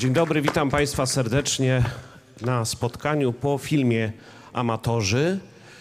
Dzień dobry, witam Państwa serdecznie na spotkaniu po filmie Amatorzy.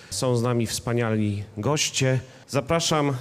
Są z nami wspaniali goście. Zapraszam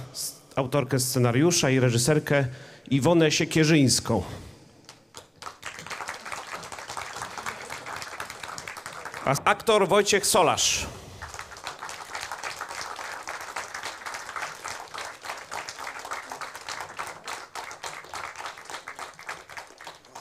autorkę scenariusza i reżyserkę Iwonę Siekierzyńską. A aktor Wojciech Solarz.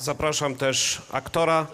Zapraszam też aktora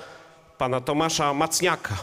pana Tomasza Macniaka.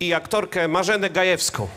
I aktorkę Marzenę Gajewską.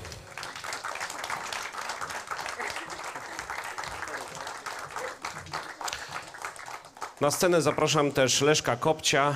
Na scenę zapraszam też Leszka Kopcia,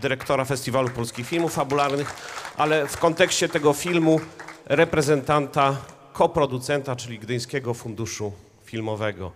dyrektora Festiwalu Polskich Filmów Fabularnych, ale w kontekście tego filmu reprezentanta, koproducenta, czyli Gdyńskiego Funduszu Filmowego,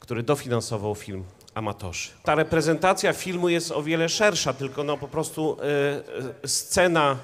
który dofinansował film Amatorzy. Ta reprezentacja filmu jest o wiele szersza, tylko no po prostu y, y, scena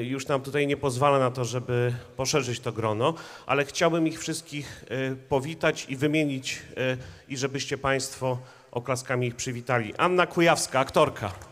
y, już nam tutaj nie pozwala na to, żeby poszerzyć to grono, ale chciałbym ich wszystkich powitać i wymienić i żebyście Państwo oklaskami ich przywitali. Anna Kujawska, aktorka.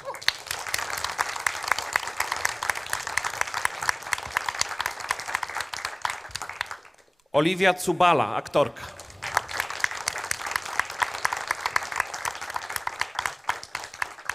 Oliwia Cubala, aktorka.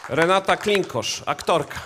Renata Klinkosz, aktorka.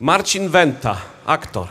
Marcin Wenta, aktor.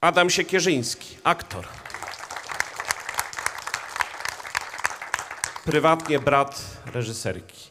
Adam Siekierzyński, aktor. Prywatnie brat reżyserki.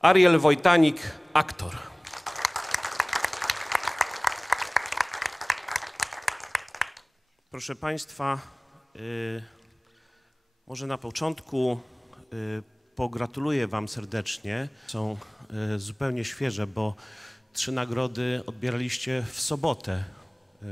Ariel Wojtanik, aktor. Proszę Państwa, y, może na początku y, pogratuluję Wam serdecznie. Są y, zupełnie świeże, bo trzy nagrody odbieraliście w sobotę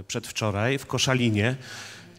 przedwczoraj w Koszalinie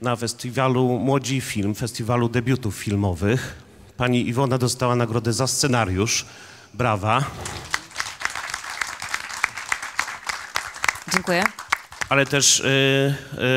na festiwalu Młodzi Film, festiwalu debiutów filmowych. Pani Iwona dostała nagrodę za scenariusz. Brawa. Dziękuję. Ale też y,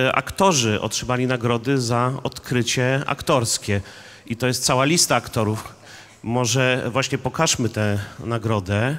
y, aktorzy otrzymali nagrody za odkrycie aktorskie. I to jest cała lista aktorów. Może właśnie pokażmy tę nagrodę.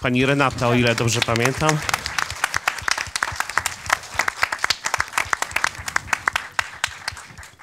Pani Renata, o ile dobrze pamiętam.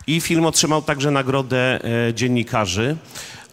I film otrzymał także nagrodę e, dziennikarzy,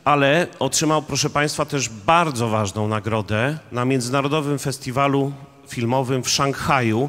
ale otrzymał, proszę Państwa, też bardzo ważną nagrodę na Międzynarodowym Festiwalu Filmowym w Szanghaju.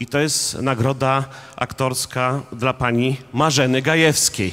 I to jest nagroda aktorska dla pani Marzeny Gajewskiej.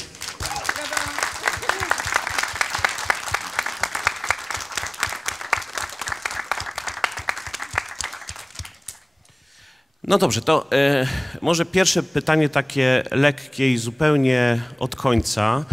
No dobrze, to e, może pierwsze pytanie takie lekkie i zupełnie od końca,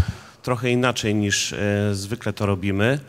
trochę inaczej niż e, zwykle to robimy.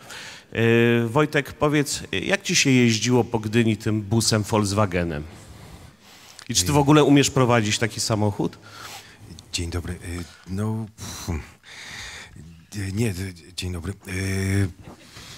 E, Wojtek, powiedz, jak ci się jeździło po Gdyni tym busem Volkswagenem? I czy ty w ogóle umiesz prowadzić taki samochód? Dzień dobry. No, nie, dzień dobry.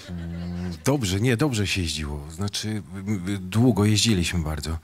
Mm, Dobrze, nie, dobrze się jeździło. Znaczy, długo jeździliśmy bardzo.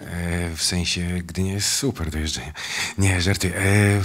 E, W sensie, Gdynia jest super do jeżdżenia. Nie, żartuję. E,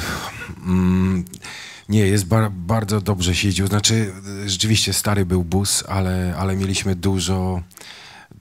mm, Nie, jest bar, bardzo dobrze się jeździło. Znaczy, rzeczywiście stary był bus, ale, ale mieliśmy dużo,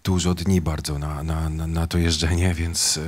dużo dni bardzo na, na, na, na to jeżdżenie, więc e,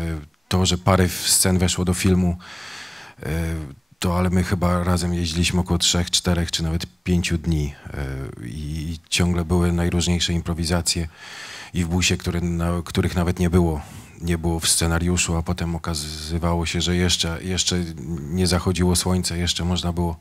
to, że parę scen weszło do filmu, e, to ale my chyba razem jeździliśmy około trzech, czterech, czy nawet pięciu dni i ciągle były najróżniejsze improwizacje i w busie, które, na, których nawet nie było, nie było w scenariuszu, a potem okazywało się, że jeszcze, jeszcze nie zachodziło słońce, jeszcze można było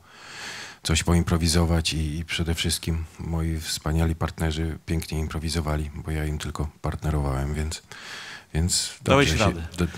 coś poimprowizować i, i przede wszystkim moi wspaniali partnerzy pięknie improwizowali, bo ja im tylko partnerowałem, więc, więc Dałeś dobrze radę. do,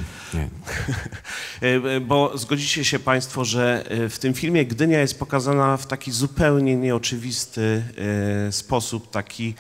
E, e, Bo zgodzicie się Państwo, że e, w tym filmie Gdynia jest pokazana w taki zupełnie nieoczywisty sposób, taki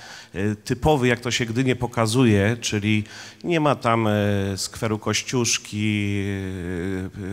typowy, jak to się Gdynię pokazuje, czyli nie ma tam skweru Kościuszki,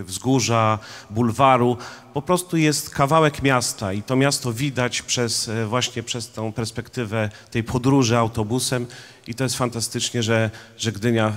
wzgórza, bulwaru, po prostu jest kawałek miasta i to miasto widać przez, e, właśnie przez tą perspektywę tej podróży autobusem i to jest fantastycznie, że, że Gdynia e,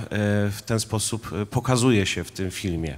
w ten sposób e, pokazuje się w tym filmie.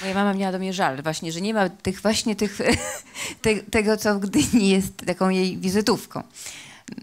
Moja mama miała do mnie żal właśnie, że nie ma tych właśnie tych, te, tego, co w Gdyni jest taką jej wizytówką.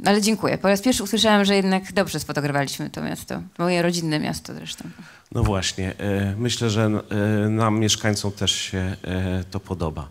Ale dziękuję. Po raz pierwszy usłyszałam, że jednak dobrze sfotografowaliśmy to miasto. Moje rodzinne miasto zresztą. No właśnie, e, myślę, że e, nam, mieszkańcom, też się e, to podoba.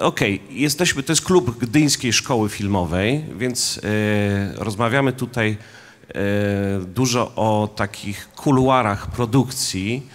Okej, jesteśmy, to jest klub Gdyńskiej Szkoły Filmowej, więc rozmawiamy tutaj dużo o takich kuluarach produkcji,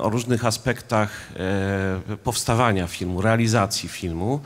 o różnych aspektach powstawania filmu, realizacji filmu.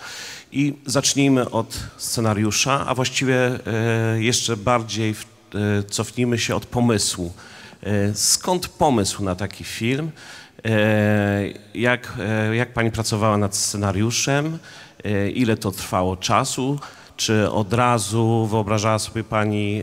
I zacznijmy od scenariusza, a właściwie e, jeszcze bardziej e, cofnijmy się od pomysłu. E, Skąd pomysł na taki film? Jak, jak pani pracowała nad scenariuszem? Ile to trwało czasu? Czy od razu wyobrażała sobie pani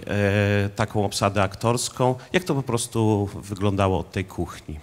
taką obsadę aktorską? Jak to po prostu wyglądało od tej kuchni?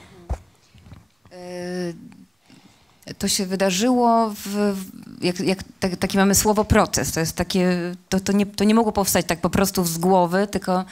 To się wydarzyło, w, jak, jak tak, takie mamy słowo proces. To jest takie, to, to, nie, to nie mogło powstać tak po prostu z głowy, tylko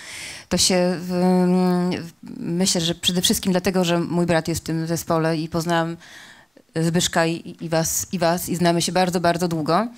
to się, myślę, że przede wszystkim dlatego, że mój brat jest w tym zespole i poznałam Zbyszka i, i, was, i was i znamy się bardzo, bardzo długo.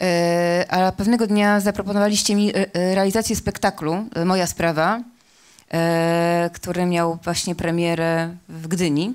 E, A pewnego dnia zaproponowaliście mi e, e, realizację spektaklu Moja sprawa, który miał właśnie premierę w Gdyni.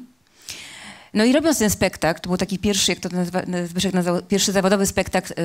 No i robiąc ten spektakl, to był taki pierwszy, jak to nazywa, Zbyszek nazwał, pierwszy zawodowy spektakl, e,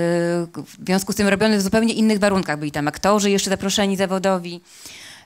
w związku z tym robiony w zupełnie innych warunkach. Byli tam aktorzy jeszcze zaproszeni zawodowi.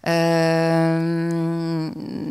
E,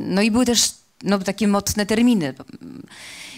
No i były też no, takie mocne terminy.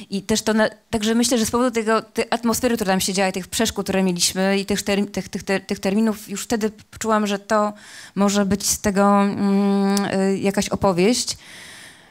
I też to, także myślę, że z powodu tego, tej atmosfery, która tam się działa, tych przeszkód, które mieliśmy i tych, term, tych, tych, ter- tych terminów, już wtedy czułam, że to może być z tego mm, y, jakaś opowieść.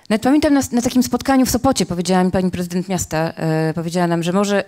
Nawet pamiętam na, na takim spotkaniu w Sopocie powiedziała mi pani prezydent miasta, e, powiedziała nam, że może,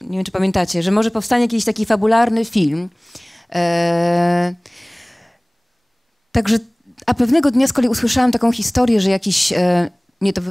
nie wiem czy pamiętacie, że może powstanie jakiś taki fabularny film. E, także, a pewnego dnia z kolei usłyszałam taką historię, że jakiś, e, nie to,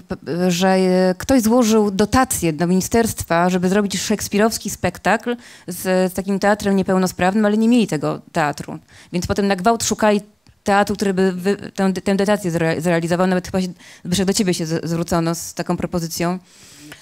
że ktoś złożył dotację do ministerstwa, żeby zrobić szekspirowski spektakl z, z takim teatrem niepełnosprawnym, ale nie mieli tego teatru. Więc potem na gwałt szukali teatru, który by wy, tę, tę dotację zre, zrealizował. Nawet chyba się, do ciebie się z, zwrócono z taką propozycją.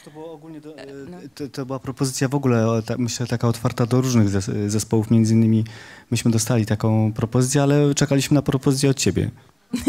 To, było ogólnie do, e, no. to, to była propozycja w ogóle, myślę, taka otwarta do różnych zes- zespołów. Między innymi myśmy dostali taką propozycję, ale czekaliśmy na propozycję od ciebie.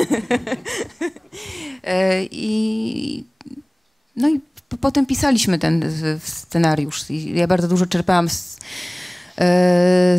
E, I, no i po, potem pisaliśmy ten scenariusz. I ja bardzo dużo czerpałam z,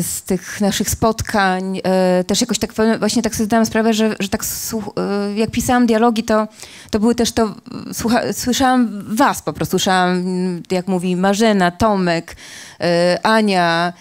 z tych naszych spotkań. E, Też jakoś tak właśnie tak sobie zdałam sprawę, że, że tak e, jak pisałam dialogi, to, to były też to, słucha, słyszałam was po prostu, słyszałam jak mówi Marzena, Tomek, e, Ania,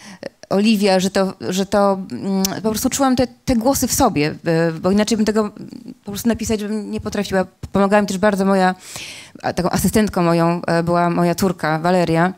Oliwia, że to, że to mm, po prostu czułam te, te głosy w sobie, e, bo inaczej bym tego po prostu napisać bym nie potrafiła. Pomagała mi też bardzo moja, taką asystentką moją e, była moja córka Waleria.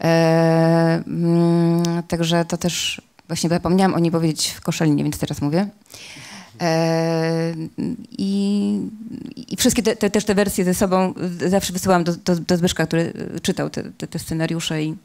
E, mm, także to też właśnie zapomniałam o niej powiedzieć w Koszalinie, więc teraz mówię. E, i, I wszystkie te, te, też te wersje ze sobą zawsze wysyłałam do, do, do Zbyszka, który czytał te, te, te scenariusze i,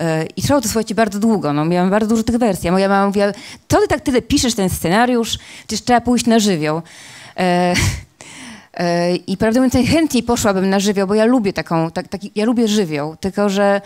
e, i trwało to, słuchajcie, bardzo długo. No, miałam bardzo dużo tych wersji. Moja mama mówiła, to ty tak tyle piszesz ten scenariusz, przecież trzeba pójść na żywioł. I prawdę mówiąc, najchętniej poszłabym na żywioł, bo ja lubię taką, tak, taki, ja lubię żywioł, tylko że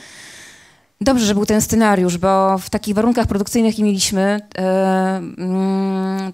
dobrze, że był ten scenariusz, bo w takich warunkach produkcyjnych, jakie mieliśmy, e, mm,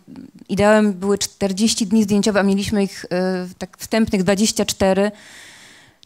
ideałem były 40 dni zdjęciowe, a mieliśmy ich e, tak wstępnych 24.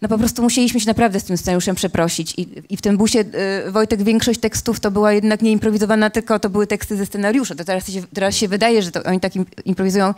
No po prostu musieliśmy się naprawdę z tym scenariuszem przeprosić. I, i w tym busie, y, Wojtek, większość tekstów to była jednak nie improwizowana, tylko to były teksty ze scenariusza. To teraz się, teraz się wydaje, że to oni tak im, improwizują.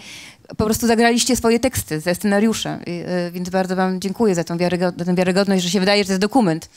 Po prostu zagraliście swoje teksty ze scenariusza. I, y, więc bardzo wam dziękuję za tą, wiarygod- za tę wiarygodność, że się wydaje, że to jest dokument.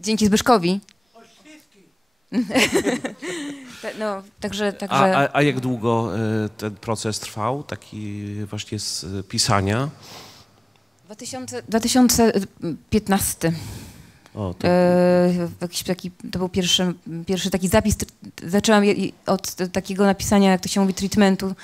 Dzięki Zbyszkowi. Ta- no, także, także... A, a, a jak długo e, ten proces trwał, taki właśnie z pisania? 2000, 2015. O, to, E, jakiś taki, to był pierwszy, pierwszy taki zapis. Zaczęłam od takiego napisania, jak to się mówi, treatmentu.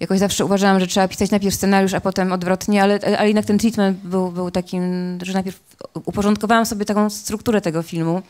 Jakoś zawsze uważałam, że trzeba pisać najpierw scenariusz, a potem odwrotnie, ale, ale jednak ten treatment był, był takim, że najpierw uporządkowałam sobie taką strukturę tego filmu.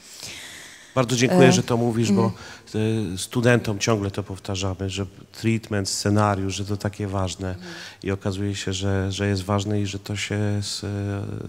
Bardzo dziękuję, E, że to mówisz, bo e, studentom ciągle to powtarzamy, że treatment, scenariusz, że to takie ważne i okazuje się, że, że jest ważne i że to się e,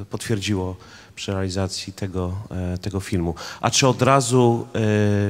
potwierdziło przy realizacji tego, tego filmu. A czy od razu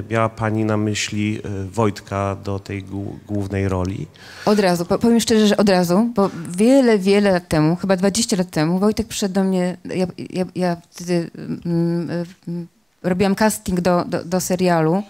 miała Pani na myśli Wojtka do tej głó- głównej roli? Od razu, po- powiem szczerze, że od razu, bo wiele, wiele lat temu, chyba 20 lat temu, Wojtek przyszedł do mnie, ja, ja, ja wtedy mm, mm, robiłam casting do, do, do serialu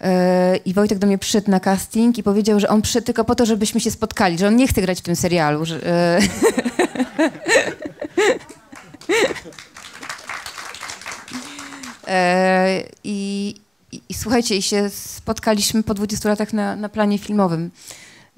e, i Wojtek do mnie przyszedł na casting i powiedział, że on przyszedł tylko po to, żebyśmy się spotkali, że on nie chce grać w tym serialu. Że, e, E, I, i, I słuchajcie, i się spotkaliśmy po 20 latach na, na planie filmowym.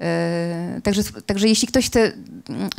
E, także, także jeśli ktoś chce,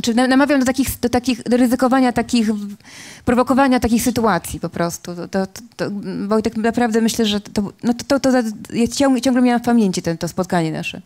czy na- namawiam do takich, do takich, do ryzykowania takich, prowokowania takich sytuacji po prostu. To, to, to, to Wojtek, naprawdę myślę, że to, no to, to, ja ciągle, ciągle miałam w pamięci ten, to spotkanie nasze.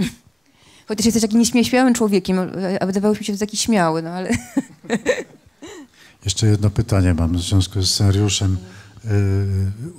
Chociaż jesteś takim nieśmiałym człowiekiem, a wydawało mi się, taki śmiały, no ale... Jeszcze jedno pytanie mam w związku z scenariuszem. Yy,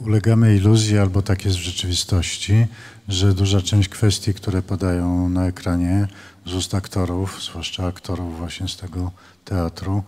ulegamy iluzji, albo tak jest w rzeczywistości, że duża część kwestii, które padają na ekranie z ust aktorów, zwłaszcza aktorów właśnie z tego teatru,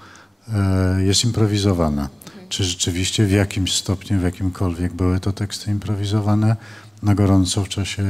yy, jest improwizowana. Czy rzeczywiście w jakimś stopniu, w jakimkolwiek były to teksty improwizowane na gorąco w czasie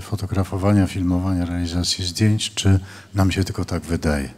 fotografowania, filmowania, realizacji zdjęć, czy nam się tylko tak wydaje?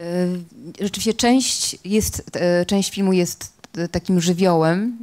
E, Rzeczywiście część, jest, e, część filmu jest e, takim żywiołem.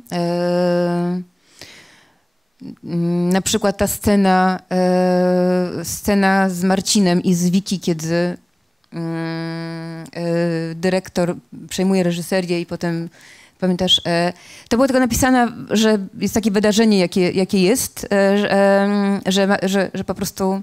Mm, Na przykład ta scena, e, scena z Marcinem i z Wiki, kiedy mm, e, dyrektor przejmuje reżyserię i potem Pamiętasz, e, to było tylko napisane, że jest takie wydarzenie, jakie, jakie jest, że, że, że, po prostu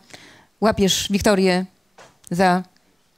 łapiesz Wiktorię za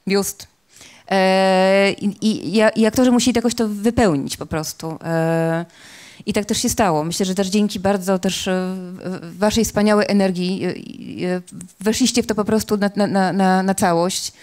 biust I, i, i aktorzy musieli jakoś to wypełnić po prostu. I tak też się stało. Myślę, że też dzięki bardzo też e, waszej wspaniałej energii e, e, weszliście w to po prostu na, na, na, na, całość.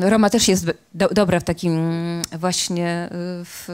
Roma też jest do, dobra w takim właśnie w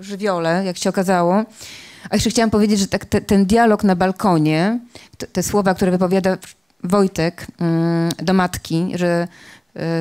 żywiole, jak się okazało. A jeszcze chciałam powiedzieć, że tak te, ten dialog na balkonie, te, słowa, które wypowiada Wojtek mm, do matki, że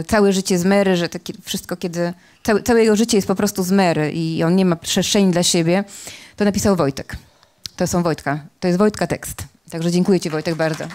całe życie z Mary, że wszystko, kiedy całe, całe jego życie jest po prostu z Mary i on nie ma przestrzeni dla siebie, to napisał Wojtek. To są Wojtka. To jest Wojtka tekst. Także dziękuję ci Wojtek bardzo.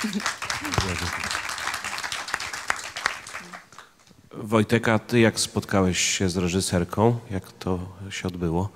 Wojtek, a ty jak spotkałeś się z reżyserką? Jak to się odbyło?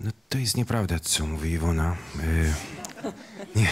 No to jest nieprawda, co mówi Iwona. Y, nie,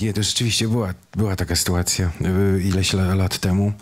nie, to rzeczywiście była, była taka sytuacja y, ileś la- lat temu.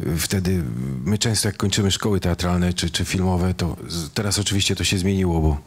Y, Wtedy my często jak kończymy szkoły teatralne czy, czy filmowe, to teraz oczywiście to się zmieniło, bo,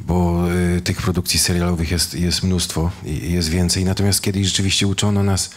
bo y, tych produkcji serialowych jest, jest mnóstwo i jest więcej. Natomiast kiedyś rzeczywiście uczono nas,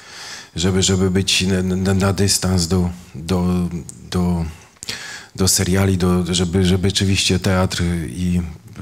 żeby, żeby być na, na, dystans do, do, do, do seriali, do, żeby, żeby rzeczywiście teatr i,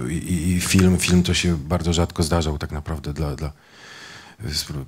i, i film, film to się bardzo rzadko zdarzał tak naprawdę dla, dla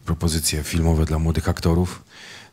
propozycje filmowe dla młodych aktorów.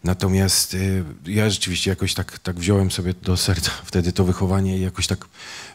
Natomiast y, ja rzeczywiście jakoś tak, tak wziąłem sobie do serca wtedy to wychowanie i jakoś tak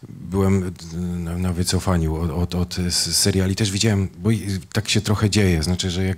byłem y, na, na wycofaniu od, od, od seriali. Też widziałem, bo tak się trochę dzieje, znaczy, że jak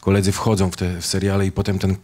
koledzy wchodzą w te w seriale i potem ten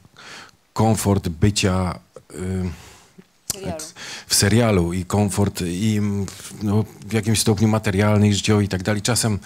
komfort bycia y, w serialu i komfort i mm, no, w jakimś stopniu materialny i życiowy i tak dalej. Czasem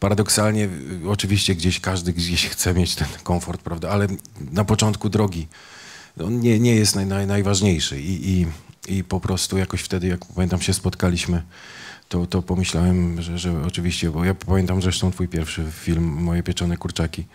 paradoksalnie, y, oczywiście gdzieś każdy gdzieś chce mieć ten komfort, prawda, ale na początku drogi on nie, nie jest naj, naj, najważniejszy. I, i, i po prostu jakoś wtedy, jak pamiętam się spotkaliśmy, to, to pomyślałem, że, że oczywiście, bo ja pamiętam zresztą twój pierwszy film, Moje pieczone kurczaki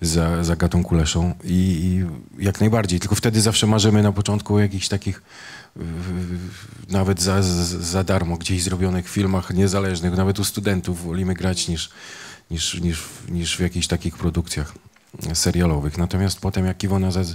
za, za Gatą Kuleszą i, i jak najbardziej, tylko wtedy zawsze marzymy na początku o jakichś takich nawet za, za, darmo gdzieś zrobionych filmach niezależnych, nawet u studentów wolimy grać niż, niż, niż, niż w jakichś takich produkcjach. serialowych. Natomiast potem jak Iwona, zaz-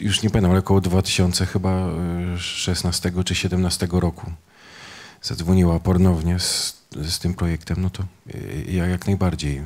już nie pamiętam, ale około 2000 chyba y, 16 czy 17 roku zadzwoniła ponownie z, z tym projektem, no to ja jak najbardziej.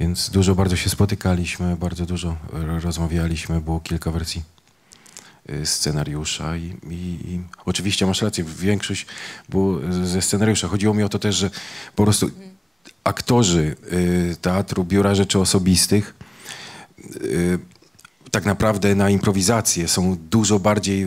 Więc dużo bardzo się spotykaliśmy, bardzo dużo rozmawialiśmy, było kilka wersji y, scenariusza i, i, i oczywiście masz rację, większość było ze scenariusza. Chodziło mi o to też, że po prostu aktorzy y, teatru Biura Rzeczy Osobistych y, tak naprawdę na improwizację są dużo bardziej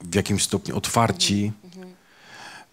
w jakimś stopniu otwarci.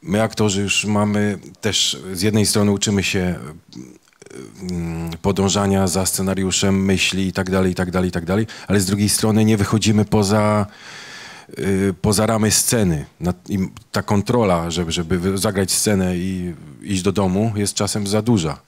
My aktorzy już mamy też z jednej strony uczymy się mm, podążania za scenariuszem, myśli i tak dalej, i tak dalej, i tak dalej, ale z drugiej strony nie wychodzimy poza, y, poza ramy sceny. Ta kontrola, żeby, żeby zagrać scenę i iść do domu jest czasem za duża.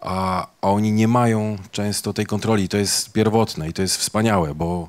A, a oni nie mają często tej kontroli. To jest pierwotne i to jest wspaniałe, bo,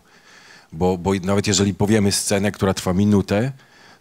bo, bo nawet jeżeli powiemy scenę, która trwa minutę,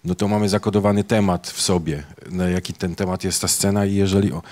no to mamy zakodowany temat w sobie, na jaki ten temat jest ta scena i jeżeli o,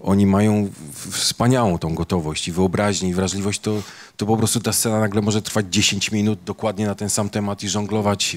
oni mają wspaniałą tą gotowość i wyobraźnię i wrażliwość, to, to po prostu ta scena nagle może trwać 10 minut dokładnie na ten sam temat i żonglować,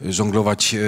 e, żonglować e,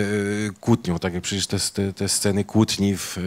kłótnią, tak jak przecież te, te, te sceny kłótni w, e,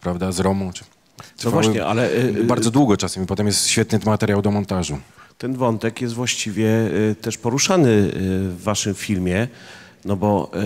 prawda, z Romą. Czy, No właśnie, ale bardzo długo czasem i potem jest świetny materiał do montażu. ten wątek jest właściwie też poruszany w waszym filmie, no bo y,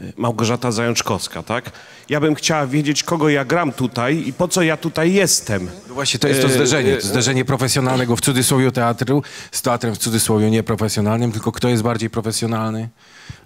y, Małgorzata Zajączkowska, tak? Ja bym chciała wiedzieć, kogo ja gram tutaj i po co ja tutaj jestem. No właśnie to jest to E, zderzenie, e, to zderzenie profesjonalnego w cudzysłowie teatru z teatrem w cudzysłowie nieprofesjonalnym, tylko kto jest bardziej profesjonalny,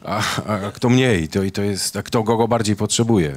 a, a, kto mniej, to, i to jest, a kto go, go bardziej potrzebuje.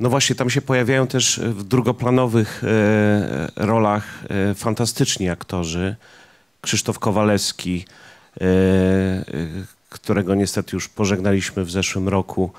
No właśnie, tam się pojawiają też e, w drugoplanowych e, rolach e, fantastyczni aktorzy. Krzysztof Kowalewski, e, e, którego niestety już pożegnaliśmy w zeszłym roku,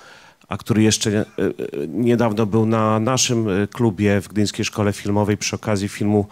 a który jeszcze e, e, niedawno był na naszym e, klubie w Gdyńskiej Szkole Filmowej przy okazji filmu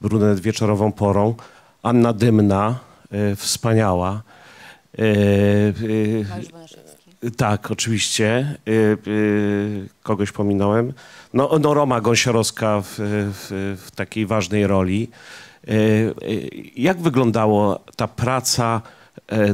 Brunet wieczorową porą. Anna Dymna, wspaniała. Tak, oczywiście. Kogoś pominąłem. No, no Roma Gąsiorowska w, w, w takiej ważnej roli. Jak wyglądało ta praca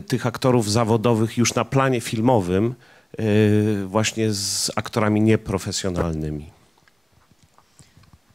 tych aktorów zawodowych już na planie filmowym y, właśnie z aktorami nieprofesjonalnymi?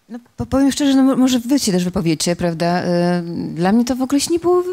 No, po- powiem szczerze, no mo- może wy się też wypowiecie, prawda? Y, Dla mnie to w ogóle się nie było...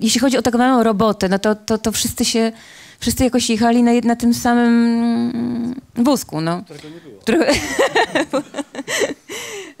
Jeśli chodzi o taką małą robotę, no to, to, to wszyscy się... Wszyscy jakoś jechali na, na tym samym wózku, no. Którego nie było.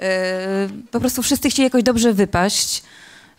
E, po prostu wszyscy chcieli jakoś dobrze wypaść.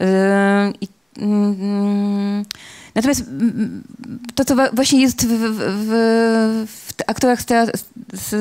E, i, natomiast mm, to, co właśnie jest w, w, w, w aktorach z, tea- z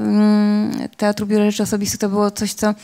mm, Teatru Biura Rzeczy Osobistych, to było coś, co e,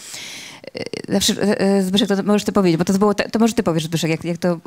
zawsze, e, e, Zbyszek, to możesz ty powiedzieć, bo to było, to może ty powiesz, Zbyszek, jak, jak to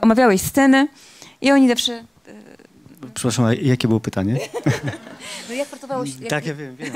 omawiałeś scenę i oni zawsze... Przepraszam, jakie było pytanie? No jak pracowałeś? Tak, ja wiem, wiem.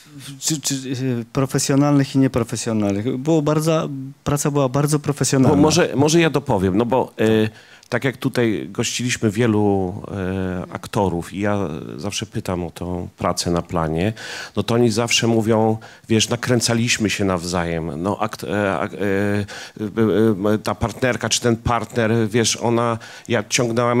Y, Czy, czy y, profesjonalnych i nieprofesjonalnych. Było bardzo, praca była bardzo profesjonalna. Bo może, może ja dopowiem, no bo e, tak jak tutaj gościliśmy wielu e, aktorów i ja zawsze pytam o tą pracę na planie, no to oni zawsze mówią, wiesz, nakręcaliśmy się nawzajem. No, akt, e, e, ta partnerka czy ten partner, wiesz, ona, ja ciągnęłam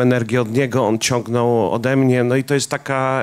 energię od niego, on ciągnął ode mnie, no i to jest taka,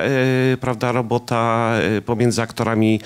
prawda, robota pomiędzy aktorami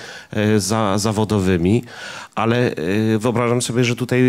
za, zawodowymi, ale wyobrażam sobie, że tutaj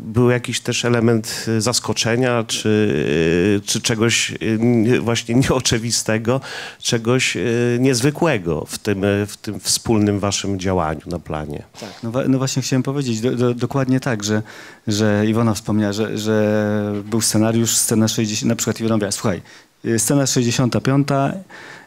był jakiś też element zaskoczenia, czy, e, czy czegoś nie- właśnie nieoczywistego, czegoś e, niezwykłego w tym, w tym wspólnym waszym działaniu na planie. Tak, no, no właśnie chciałem powiedzieć, do, do, dokładnie tak, że, że Iwona wspomniała, że, że był scenariusz, scena 60, na przykład Iwona mówiła, słuchaj, y, scena 65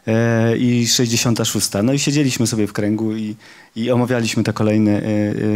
e, i 66. No i siedzieliśmy sobie w kręgu i, i omawialiśmy te kolejne, e,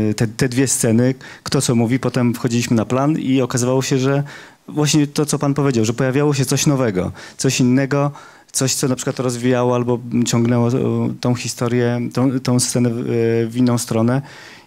e, te, te dwie sceny, kto co mówi, potem wchodziliśmy na plan i okazywało się, że właśnie to, co pan powiedział, że pojawiało się coś nowego, coś innego, coś, co na przykład rozwijało albo ciągnęło e, tą historię, tą, tą scenę w, w inną stronę.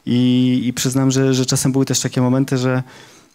I, i przyznam, że, że czasem były też takie momenty, że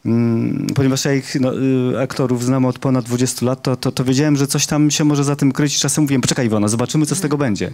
mm, ponieważ ja ich no, y, aktorów znam od ponad 20 lat, to, to, to wiedziałem, że coś tam się może za tym kryć. I Czasem mówiłem, poczekaj Iwona, zobaczymy, co z tego będzie.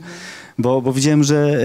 Bo, bo widziałem, że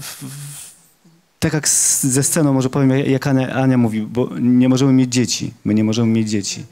w, tak jak ze sceną, może powiem, jak- Ania, Ania mówi, bo nie możemy mieć dzieci. My nie możemy mieć dzieci.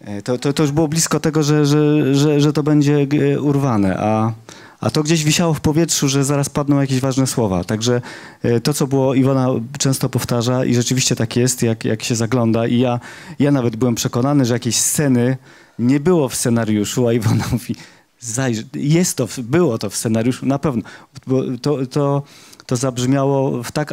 E, To, to, to już było blisko tego, że, że, że, że to będzie e, urwane, a, a to gdzieś wisiało w powietrzu, że zaraz padną jakieś ważne słowa. Także e, to, co było, Iwona często powtarza i rzeczywiście tak jest, jak, jak się zagląda. I ja, ja nawet byłem przekonany, że jakieś sceny nie było w scenariuszu, a Iwona mówi, zajrz, jest to, było to w scenariuszu, na pewno. Bo to, to, to zabrzmiało w tak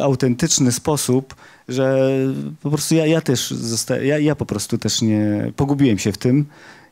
autentyczny sposób, że po prostu ja, ja też zosta- ja, ja po prostu też nie pogubiłem się w tym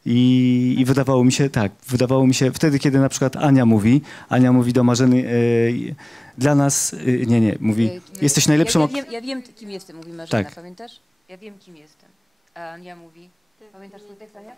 i, i wydawało mi się tak, wydawało mi się wtedy, kiedy na przykład Ania mówi, Ania mówi do Marzeny, e, dla nas, e, nie, nie, mówi, Y, y, jesteś najlepszym... Ja, ja, wiem, ja wiem, kim jestem, mówi Marzena, Tak. pamiętasz? Ja wiem, kim jestem. A Ania mówi, pamiętasz swój tekst, Ania?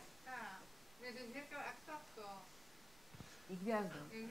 I gwiazdą. I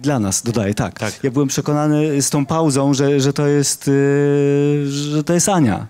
dla nas, dodaję, tak. Tak. Ja byłem przekonany z tą pauzą, że, że, to, jest, yy, że to jest Ania.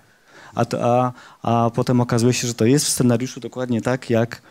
A, to, a, a potem okazuje się, że to jest w scenariuszu dokładnie tak, jak,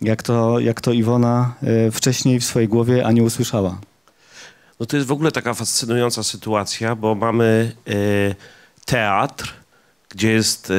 jak, to, jak to Iwona yy, wcześniej w swojej głowie Aniu usłyszała. No to jest w ogóle taka fascynująca sytuacja, bo mamy e, teatr, gdzie jest e,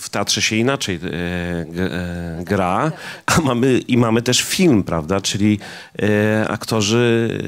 w teatrze się inaczej e, e, gra, a mamy i mamy też film, prawda? Czyli aktorzy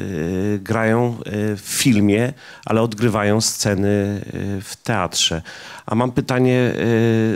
grają w filmie, ale odgrywają sceny w teatrze. A mam pytanie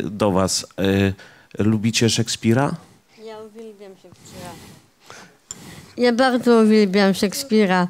do was. Lubicie Szekspira? Ja uwielbiam Szekspira. Ja bardzo uwielbiam Szekspira.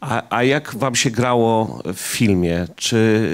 A, a jak wam się grało w filmie? Czy,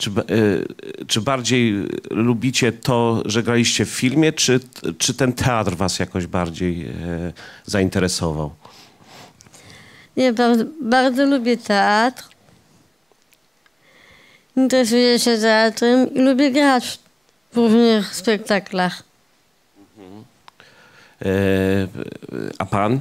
czy, y, czy bardziej lubicie to, że graliście w filmie, czy, czy ten teatr was jakoś bardziej y, zainteresował? Ja bardzo, bardzo lubię teatr. Interesuję się teatrem i lubię grać w różnych spektaklach. Y, a pan?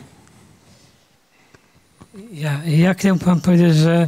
Ja, ja chciałem pan powiedzieć, że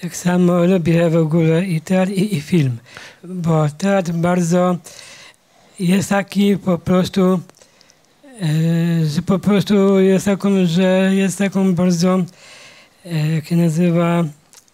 tak samo lubię w ogóle i teatr, i, i film, bo teatr bardzo jest taki po prostu, e, że po prostu jest taką, że jest taką bardzo, e, jak się nazywa,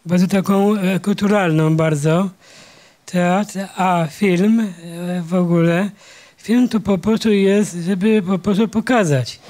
bardzo taką e, kulturalną bardzo teatr, a film e, w ogóle, film to po prostu jest, żeby po prostu pokazać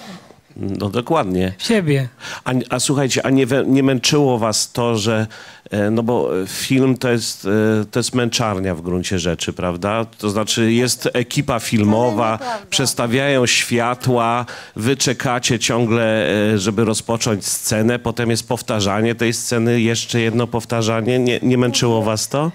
No dokładnie. siebie. A, a słuchajcie, a nie, nie męczyło was to, że e, no bo film to jest, e, to jest męczarnia w gruncie rzeczy, prawda? To znaczy jest ekipa filmowa, przestawiają światła, wy czekacie ciągle, e, żeby rozpocząć scenę, potem jest powtarzanie tej sceny, jeszcze jedno powtarzanie. Nie, nie męczyło was to?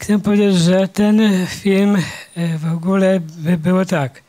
Chcę powiedzieć, że ten film e, w ogóle by było tak.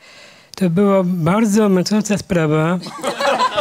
To była bardzo męcząca sprawa.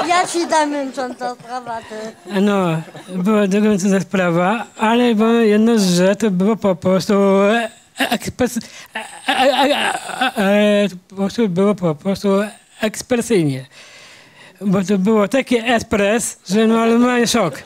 Ja ci dam męcząca sprawa, ty. No, była bardzo męcząca sprawa, ale było jedno, że to było po prostu e, ekspres, e, e, po prostu było po prostu ekspresyjnie. Bo to było taki ekspres, że normalnie szok.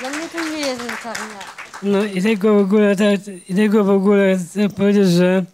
Dla mnie to nie jest męczarnia. No i tego w ogóle, i tego w ogóle chcę powiedzieć, że,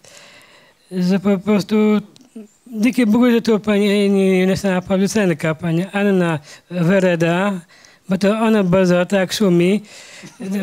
że po prostu dzięki Bogu, że to pani nasza producentka, pani Anna Wereda, bo to ona bardzo tak szumi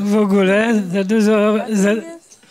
w ogóle, za dużo, za,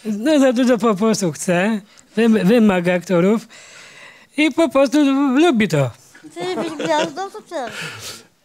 no, za dużo po prostu chce, wym- wymaga aktorów i po prostu lubi to. Chcesz być gwiazdą, to.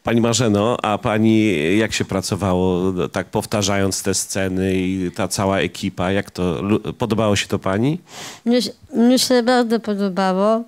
Pani Marzeno, a pani jak się pracowało, tak powtarzając te sceny i ta cała ekipa, jak to, podobało się to pani? Mnie, się- mnie się bardzo podobało.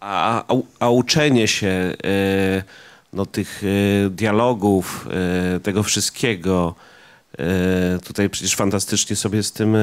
A, a, a uczenie się e, no, tych e, dialogów, e, tego wszystkiego, tutaj przecież fantastycznie sobie z tym e,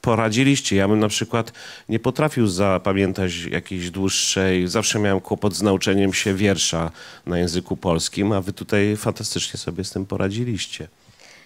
poradziliście. Ja bym na przykład nie potrafił zapamiętać jakiejś dłuższej, zawsze miałem kłopot z nauczeniem się wiersza na języku polskim, a wy tutaj fantastycznie sobie z tym poradziliście.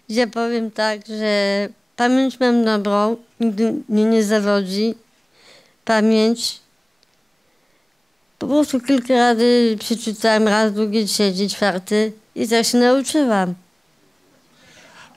Ja powiem tak, że pamięć mam dobrą, nigdy mnie nie zawodzi. Pamięć. Po prostu kilka razy przeczytałam, raz, drugi, trzeci, czwarty i tak się nauczyłam.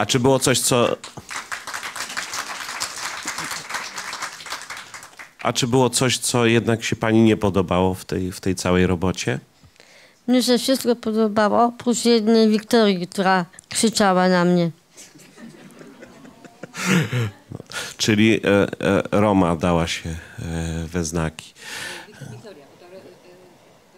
A czy było coś, co. A czy było coś, co jednak się pani nie podobało w tej, w tej całej robocie? Mnie się wszystko podobało, oprócz jednej Wiktorii, która krzyczała na mnie. Czyli e, e, Roma dała się e, we znaki.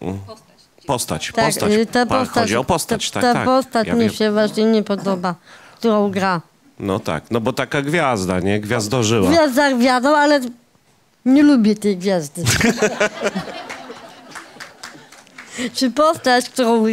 Mm. Postać, Tak, postać. y, ta Pa- postać, Chodzi o postać, ta, tak, ta tak. postać Ja mi wiem. się właśnie nie podoba, którą gra. No tak, no bo taka gwiazda, nie? Gwiazdożyła. Gwiazda gwiazdą, ale nie lubię tej gwiazdy. Czy postać, którą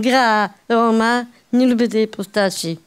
gra Roma, nie lubię tej postaci.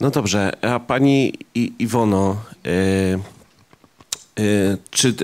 No dobrze, a pani I Iwono, e, czy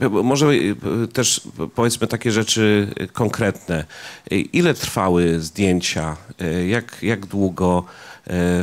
e, może e, też powiedzmy takie rzeczy konkretne. Ile trwały zdjęcia? Jak, jak długo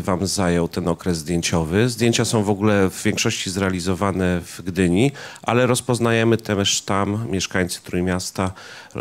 wam zajął ten okres zdjęciowy? Zdjęcia są w ogóle w większości zrealizowane w Gdyni, ale rozpoznajemy też tam mieszkańcy Trójmiasta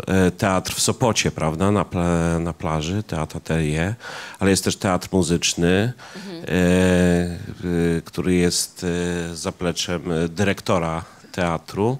e, teatr w Sopocie, prawda, na, pla, na plaży, teatr Atelier, ale jest też teatr muzyczny, e, e, który jest e, zapleczem e, dyrektora teatru.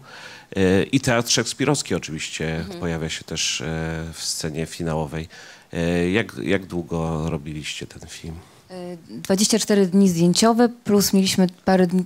E, I teatr szekspirowski oczywiście pojawia się też e, w scenie finałowej. E, Jak, jak długo robiliście ten film? E, 24 dni zdjęciowe, plus mieliśmy parę dni,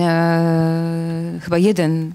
e, chyba jeden,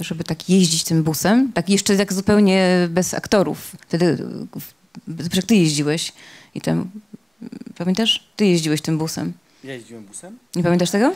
żeby tak jeździć tym busem. Tak jeszcze tak zupełnie bez aktorów. Wtedy, e, Zbyszek, ty jeździłeś i tam, pamiętasz? Ty jeździłeś tym busem. Ja jeździłem busem? Nie pamiętasz tego?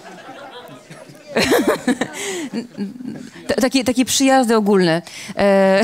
Takie, takie przyjazdy ogólne. E,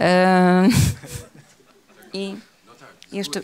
e, I jeszcze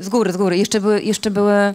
z góry, z góry. Jeszcze były, jeszcze były,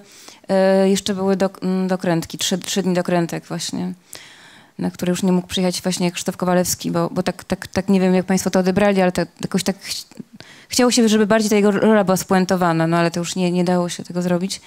e, jeszcze były dok, m, dokrętki, trzy, trzy dni dokrętek właśnie, na które już nie mógł przyjechać właśnie Krzysztof Kowalewski, bo, bo tak, tak, tak nie wiem, jak państwo to odebrali, ale tak, jakoś tak ch- chciało się, żeby bardziej ta jego rola była spuentowana, no ale to już nie, nie dało się tego zrobić.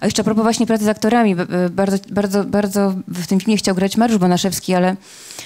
A jeszcze a propos właśnie pracy z aktorami, bardzo, bardzo, bardzo w tym filmie chciał grać Mariusz Banaszewski, ale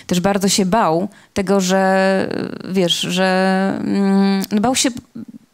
też bardzo się bał tego, że wiesz, że mm, no bał się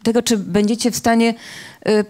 tego, czy będziecie w stanie y,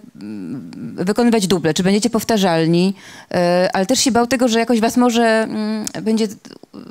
wykonywać duble, czy będziecie powtarzalni, y, ale też się bał tego, że jakoś was może mm, będzie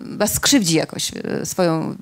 was skrzywdzi jakoś y, swoją,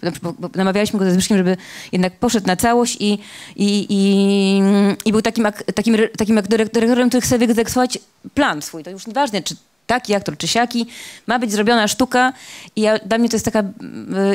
namawialiśmy go ze Zbyszkiem, żeby jednak poszedł na całość i, i, i, i był takim, ak- takim, takim ak- dyrek- dyrektorem, który chce wyegzekwować plan swój. To już nieważne, czy taki aktor, czy siaki. Ma być zrobiona sztuka i ja, dla mnie to jest taka...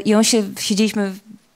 I on się, siedzieliśmy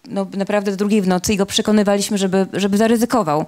no, naprawdę do drugiej w nocy i go przekonywaliśmy, żeby, żeby zaryzykował.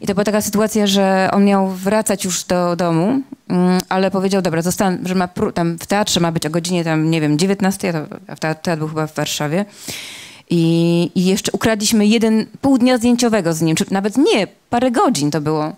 I to była taka sytuacja, że on miał wracać już do domu, mm, ale powiedział, dobra, zostanę, że ma tam w teatrze ma być o godzinie tam, nie wiem, 19, a teatr, teatr był chyba w Warszawie. I, I jeszcze ukradliśmy jeden, pół dnia zdjęciowego z nim, czy nawet nie, parę godzin to było.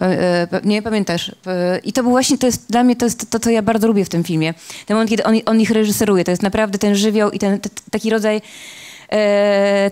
E, e, Nie pamiętasz. E, I to był właśnie, to jest dla mnie to jest to, co ja bardzo lubię w tym filmie. Ten moment, kiedy on, on ich reżyseruje, to jest naprawdę ten żywioł i ten t, taki rodzaj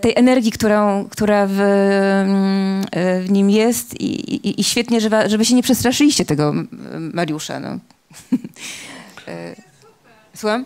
tej energii, którą, która w, mm, e, w nim jest i, i, i świetnie, że, wa- że wy się nie przestraszyliście tego Mariusza. No. E, Słucham?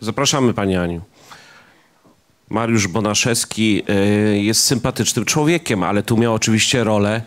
Zapraszamy Pani Aniu. Mariusz Bonaszewski e, jest sympatycznym człowiekiem, ale tu miał oczywiście rolę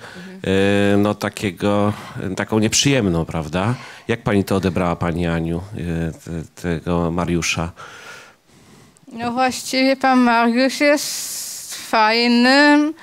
e, no, takiego, taką nieprzyjemną, prawda? Jak Pani to odebrała, Pani Aniu, e, te, tego Mariusza? No właściwie pan Mariusz jest fajnym,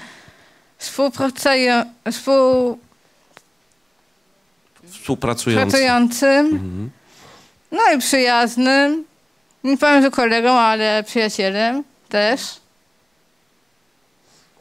współpracują- Współpracujący. współpracującym, no i przyjaznym. Nie powiem, że kolegą, ale przyjacielem też.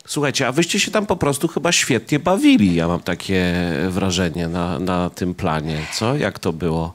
Słuchajcie, a wyście się tam po prostu chyba świetnie bawili, ja mam takie wrażenie na, na tym planie, co? Jak to było?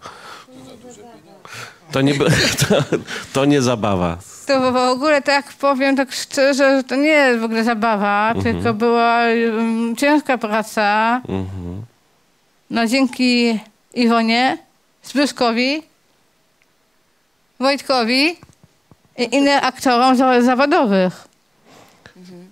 To nie, to, to nie zabawa. To w ogóle tak powiem tak szczerze, że to nie jest w ogóle zabawa, tylko była um, ciężka praca. No dzięki Iwonie, Zbyszkowi, Wojtkowi i innym aktorom za- zawodowych.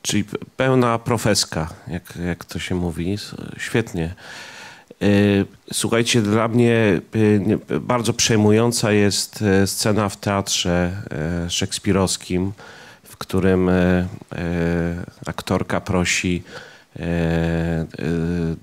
Czyli pełna profeska, jak, jak to się mówi. Świetnie. Y, Słuchajcie, dla mnie nie- bardzo przejmująca jest e, scena w teatrze e, szekspirowskim, w którym e, e, aktorka prosi e, e,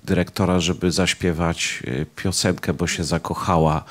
dyrektora, żeby zaśpiewać e, piosenkę, bo się zakochała.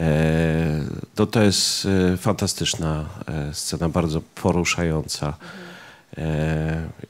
E, To, to jest e, fantastyczna e, scena, bardzo poruszająca e,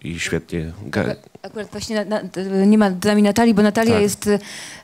i świetnie. Akurat właśnie na, na, nie ma z nami Natalii, bo Natalia Tak. jest,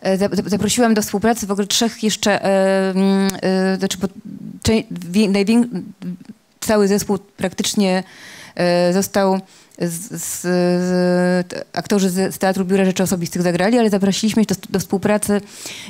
e, za- zaprosiłam do współpracy w ogóle trzech jeszcze, e, e, znaczy najwię- cały zespół praktycznie e, został z, z, z, aktorzy z, z Teatru Biura Rzeczy Osobistych zagrali, ale zaprosiliśmy do, do współpracy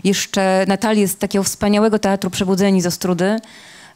jeszcze Natalię z takiego wspaniałego Teatru Przebudzeni z Ostrudy,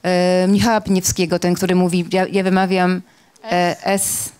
e, Michała Pniewskiego, ten, który mówi, ja, ja wymawiam e, S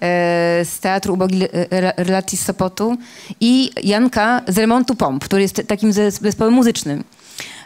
e, z Teatru Ubogi Re- Relacji z Sopotu i Janka z Remontu Pomp, który jest takim zes- zespołem muzycznym.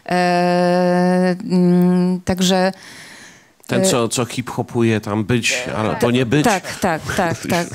E, mm, także Ten, co, co hip-hopuje tam być, albo nie być. tak, tak, tak, tak.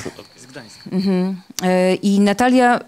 Mhm. E, I Natalia,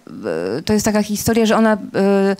e, to jest taka historia, że ona e, e,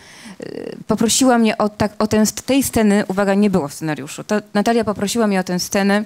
poprosiła mnie o, tak, o tę, tej sceny, uwaga, nie było w scenariuszu. To Natalia poprosiła mnie o tę scenę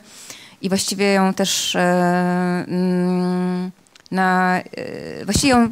i właściwie ją też e, mm, na, e, właściwie ją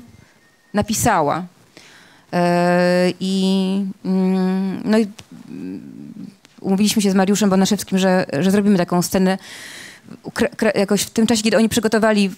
napisała. E, I mm, no i mm, umówiliśmy się z Mariuszem Bonaszewskim, że, że zrobimy taką scenę jakoś w tym czasie, kiedy oni przygotowali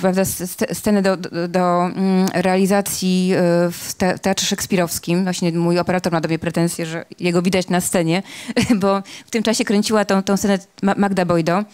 prawda, sc- scenę do, do, do mm, realizacji e, w te- Teatrze Szekspirowskim, właśnie mój operator ma do mnie pretensje, że jego widać na scenie, bo w tym czasie kręciła tą, tą scenę Ma- Magda Bojdo,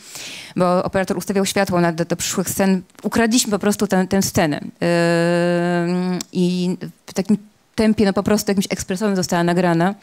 bo operator ustawiał światło na, do, do przyszłych scen. Ukradliśmy po prostu tę, tę scenę. Ym, I w takim tempie, no po prostu jakimś ekspresowym została nagrana.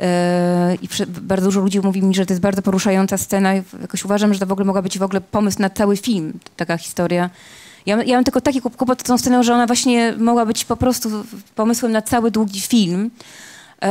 Yy, I bardzo dużo ludzi mówi mi, że to jest bardzo poruszająca scena. Jakoś uważam, że to w ogóle mogła być w ogóle pomysł na cały film, taka historia. Ja, ja mam tylko taki kłop- kłopot z tą sceną, że ona właśnie mogła być po prostu pomysłem na cały długi film. Yy,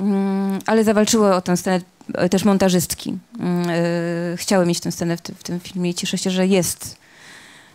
mm, ale zawalczyły o tę scenę e, też montażystki. Yy, chciały mieć tę scenę w, ty, w tym filmie i cieszę się, że jest.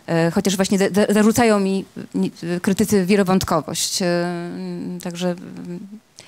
Yy, chociaż właśnie za, za, zarzucają mi ni- krytycy wielowątkowość. Yy,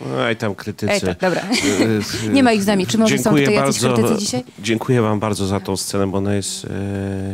także Ej, tam krytycy. Ej, tak, dobra. E, e, Nie ma ich z nami. Czy może są dziękuję tutaj jacyś bardzo- krytycy dzisiaj? Dziękuję wam bardzo za tą scenę, bo ona jest e,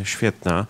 świetna.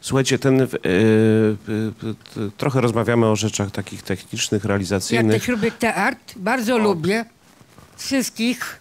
Słuchajcie, ten, e, e, e, trochę rozmawiamy o rzeczach takich technicznych, Ja realizacyjnych. też lubię teatr, bardzo lubię. Wszystkich.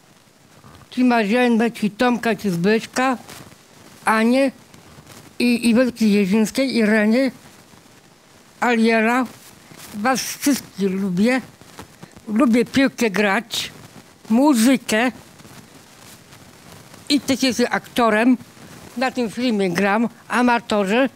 Ci Marzenę, ci Tomka, ci Zbyszka, Anię i Iwelki Jezińskiej, Ireny, Aliera. Was wszystkich lubię. Lubię piłkę grać, muzykę. I też jestem aktorem. Na tym filmie gram, amatorze.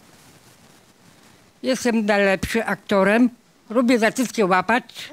Jestem najlepszy aktorem. Lubię za wszystkie łapać.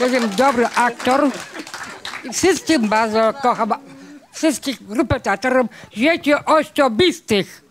Jestem dobry aktor. I wszystkich bardzo kocham. Wszystkich grupę teatrów dzieci osobistych.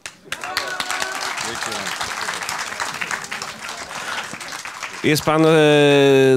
Jest pan e,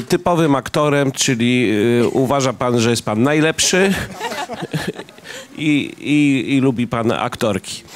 typowym aktorem, czyli e, uważa pan, że jest pan najlepszy i, i, i lubi pan aktorki.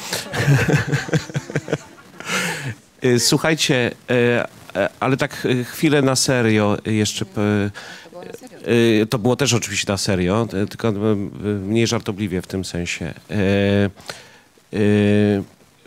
E, Słuchajcie, e, e, ale tak e, chwilę na serio jeszcze. To było też oczywiście na serio, tylko mniej żartobliwie w tym sensie. E,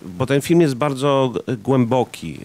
bo ten film jest bardzo głęboki e,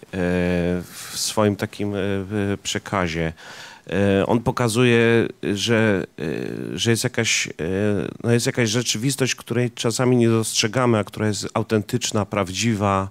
w swoim takim e, przekazie. E, On pokazuje, że, że jest, jakaś, no jest jakaś rzeczywistość, której czasami nie dostrzegamy, a która jest autentyczna, prawdziwa.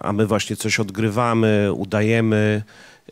A my właśnie coś odgrywamy, udajemy.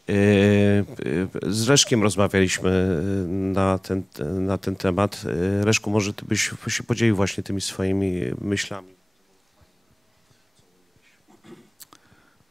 E, Z Leszkiem rozmawialiśmy e, na ten, na ten temat. E, Leszku, może ty byś się podzielił właśnie tymi swoimi myślami.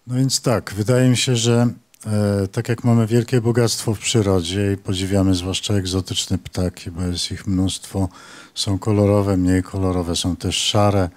No więc tak, wydaje mi się, że e, tak jak mamy wielkie bogactwo w przyrodzie i podziwiamy zwłaszcza egzotyczne ptaki, bo jest ich mnóstwo, są kolorowe, mniej kolorowe, są też szare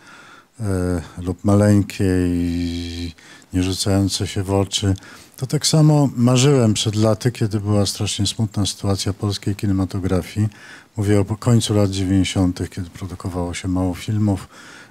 e, lub maleńkie i nie rzucające się w oczy. To tak samo marzyłem przed laty, kiedy była strasznie smutna sytuacja polskiej kinematografii. Mówię o końcu lat 90., kiedy produkowało się mało filmów.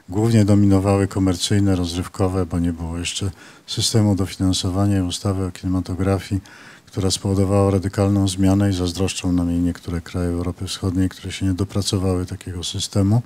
Głównie dominowały komercyjne, rozrywkowe, bo nie było jeszcze systemu dofinansowania i ustawy o kinematografii, która spowodowała radykalną zmianę i zazdroszczą nam jej niektóre kraje Europy Wschodniej, które się nie dopracowały takiego systemu.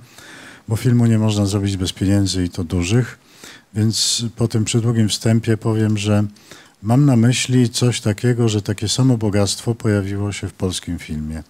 bo filmu nie można zrobić bez pieniędzy i to dużych. Więc po tym przydługim wstępie powiem, że mam na myśli coś takiego, że takie samo bogactwo pojawiło się w polskim filmie.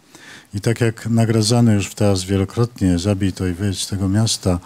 I tak jak nagradzany już teraz wielokrotnie Zabij to i wyjedź z tego miasta,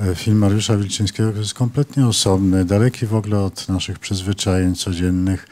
e, film Mariusza Wilczyńskiego jest kompletnie osobny, daleki w ogóle od naszych przyzwyczajeń codziennych.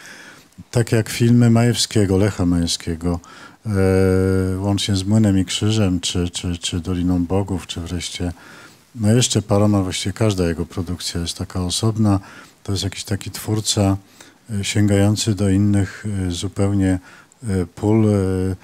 Tak jak filmy Majewskiego, Lecha Majewskiego, e, łącznie z Młynem i Krzyżem, czy, czy, czy Doliną Bogów, czy wreszcie, no jeszcze paroma, właściwie każda jego produkcja jest taka osobna. To jest jakiś taki twórca sięgający do innych e, zupełnie e, pól, e,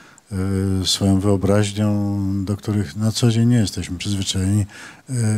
swoją wyobraźnią, do których na co dzień nie jesteśmy przyzwyczajeni,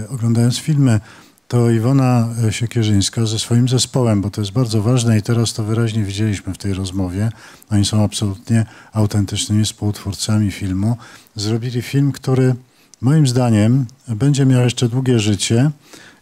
oglądając filmy. To Iwona Siekierzyńska ze swoim zespołem, bo to jest bardzo ważne i teraz to wyraźnie widzieliśmy w tej rozmowie. Oni są absolutnie autentycznymi współtwórcami filmu. Zrobili film, który moim zdaniem będzie miał jeszcze długie życie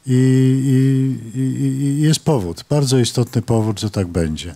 i, i, i, jest powód, bardzo istotny powód, że tak będzie.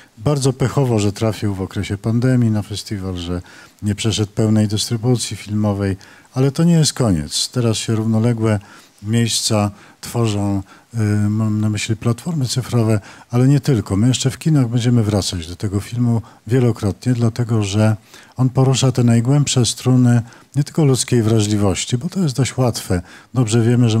Bardzo pechowo, że trafił w okresie pandemii na festiwal, że nie przeszedł pełnej dystrybucji filmowej, ale to nie jest koniec. Teraz się równoległe miejsca tworzą, y, mam na myśli platformy cyfrowe, ale nie tylko. My jeszcze w kinach będziemy wracać do tego filmu wielokrotnie, dlatego że on porusza te najgłębsze struny nie tylko ludzkiej wrażliwości, bo to jest dość łatwe. Dobrze wiemy, że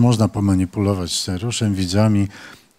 można pomanipulować scenariuszem, widzami.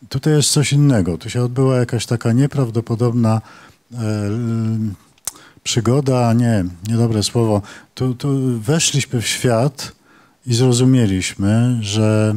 Tutaj jest coś innego. Tu się odbyła jakaś taka nieprawdopodobna e, przygoda, nie, niedobre słowo. Tu, tu weszliśmy w świat i zrozumieliśmy, że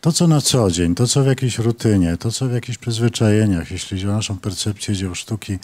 to, co na co dzień, to, co w jakiejś rutynie, to, co w jakichś przyzwyczajeniach, jeśli chodzi o naszą percepcję dzieł sztuki,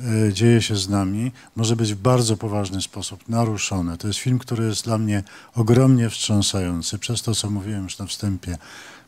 e, dzieje się z nami, może być w bardzo poważny sposób naruszone. To jest film, który jest dla mnie ogromnie wstrząsający, przez to, co mówiłem już na wstępie,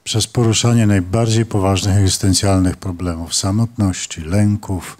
przez poruszanie najbardziej poważnych egzystencjalnych problemów, samotności, lęków,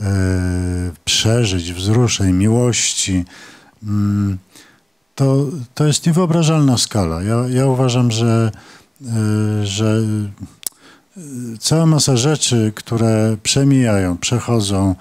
e, przeżyć, wzruszeń, miłości. Mm, to, to jest niewyobrażalna skala. Ja, ja uważam, że, y, że y, cała masa rzeczy, które przemijają, przechodzą,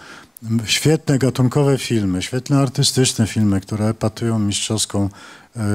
świetne gatunkowe filmy, świetne artystyczne filmy, które epatują mistrzowską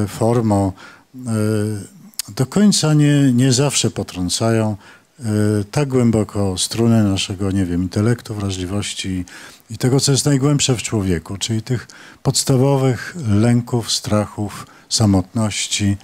y, formą, do końca nie, nie zawsze potrącają tak głęboko struny naszego, nie wiem, intelektu, wrażliwości i tego, co jest najgłębsze w człowieku, czyli tych podstawowych lęków, strachów, samotności,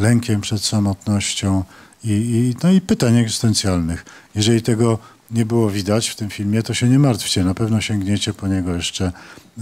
lękiem przed samotnością i, i, no i pytań egzystencjalnych. Jeżeli tego nie było widać w tym filmie, to się nie martwcie. Na pewno sięgniecie po niego jeszcze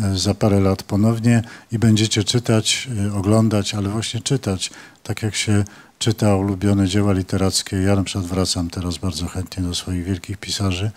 e, za parę lat ponownie i będziecie czytać, e, oglądać, ale właśnie czytać, tak jak się czyta ulubione dzieła literackie. Ja na przykład wracam teraz bardzo chętnie do swoich wielkich pisarzy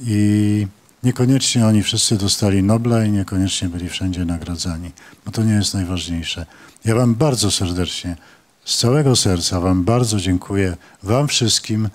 i niekoniecznie oni wszyscy dostali Nobla i niekoniecznie byli wszędzie nagradzani, bo to nie jest najważniejsze. Ja wam bardzo serdecznie, z całego serca wam bardzo dziękuję, wam wszystkim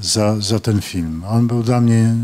za, za ten film. On był dla mnie,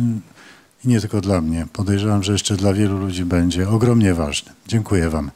i nie tylko dla mnie, podejrzewam, że jeszcze dla wielu ludzi będzie ogromnie ważny. Dziękuję wam.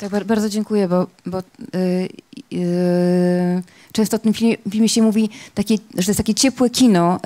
Tak, bar- bardzo dziękuję, bo, bo y, y, często o tym filmie, filmie się mówi, takie, że to jest takie ciepłe kino, y,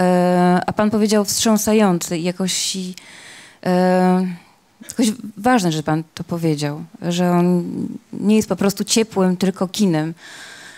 a pan powiedział wstrząsający i jakoś, y, jakoś ważne, że pan to powiedział, że on nie jest po prostu ciepłym tylko kinem,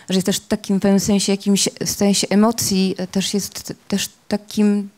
że jest też takim w pewnym sensie, jakimś w sensie emocji, też jest też takim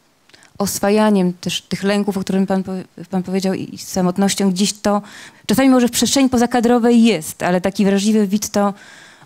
oswajaniem też tych lęków, o którym pan, pan powiedział i samotnością gdzieś to, czasami może w przestrzeni pozakadrowej jest, ale taki wrażliwy widz to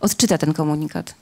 odczyta ten komunikat.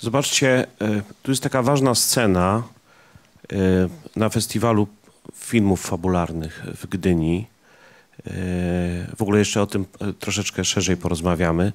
Zobaczcie, e, tu jest taka ważna scena e, na festiwalu filmów fabularnych w Gdyni. E, W ogóle jeszcze o tym troszeczkę szerzej porozmawiamy,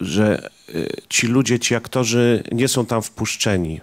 że e, ci ludzie, ci aktorzy nie są tam wpuszczeni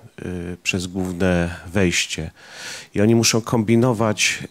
przez główne wejście. I oni muszą kombinować,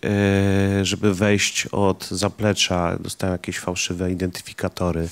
żeby wejść od zaplecza, dostają jakieś fałszywe identyfikatory.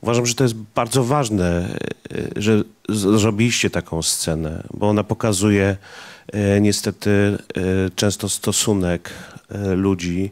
Uważam, że to jest bardzo ważne, że zrobiliście taką scenę, bo ona pokazuje niestety często stosunek ludzi,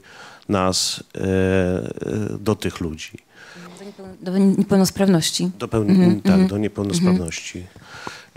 nas do tych ludzi, Do niepełnosprawności. do, pełni- Mhm, tak, mhm. do niepełnosprawności.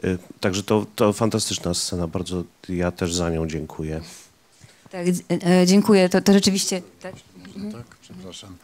E, Także to, to fantastyczna scena, bardzo ja też za nią dziękuję. Tak, e, dziękuję. To, to rzeczywiście... Tak. Tak, przepraszam.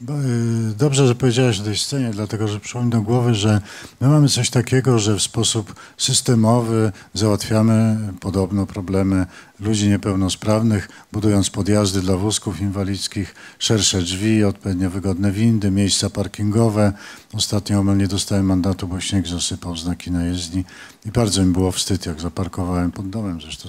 Bo, y, Dobrze, że powiedziałeś o tej scenie, dlatego że przyszło mi do głowy, że my mamy coś takiego, że w sposób systemowy załatwiamy podobno problemy ludzi niepełnosprawnych, budując podjazdy dla wózków inwalidzkich, szersze drzwi, odpowiednio wygodne windy, miejsca parkingowe. Ostatnio omal nie dostałem mandatu, bo śnieg zasypał znaki na jezdni i bardzo mi było wstyd, jak zaparkowałem pod domem. Zresztą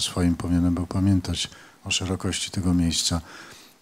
swoim powinienem był pamiętać o szerokości tego miejsca.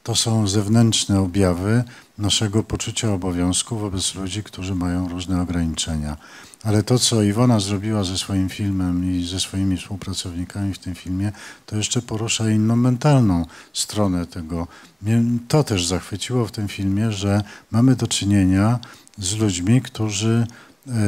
To są zewnętrzne objawy naszego poczucia obowiązku wobec ludzi, którzy mają różne ograniczenia. Ale to, co Iwona zrobiła ze swoim filmem i ze swoimi współpracownikami w tym filmie, to jeszcze porusza inną mentalną stronę tego. Mnie to też zachwyciło w tym filmie, że mamy do czynienia z ludźmi, którzy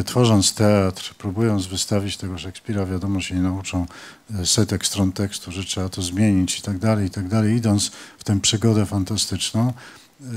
tworząc teatr, próbując wystawić tego Szekspira, wiadomo, się nie nauczą e, setek stron tekstu, że trzeba to zmienić i tak dalej, i tak dalej. Idąc w tę przygodę fantastyczną, yy,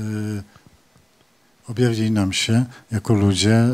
objawili nam się jako ludzie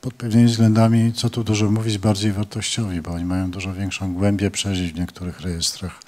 pod pewnymi względami, co tu dużo mówić, bardziej wartościowi, bo oni mają dużo większą głębię przeżyć w niektórych rejestrach.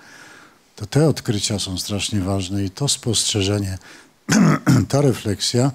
To te odkrycia są strasznie ważne i to spostrzeżenie, ta refleksja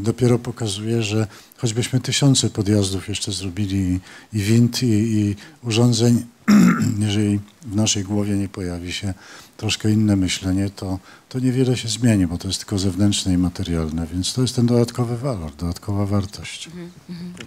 dopiero pokazuje, że choćbyśmy tysiące podjazdów jeszcze zrobili i, i wind, i, i urządzeń, jeżeli w naszej głowie nie pojawi się troszkę inne myślenie, to, to niewiele się zmieni, bo to jest tylko zewnętrzne i materialne, więc to jest ten dodatkowy walor, dodatkowa wartość.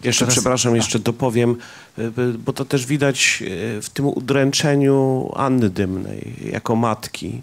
Jeszcze, przepraszam, jeszcze dopowiem, y, bo to też widać y, w tym udręczeniu Anny Dymnej jako matki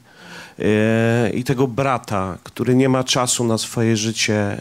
y, i tego brata, który nie ma czasu na swoje życie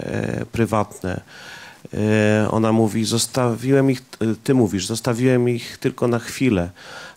prywatne. Y, Ona mówi, zostawiłem ich, y, ty mówisz, zostawiłem ich tylko na chwilę.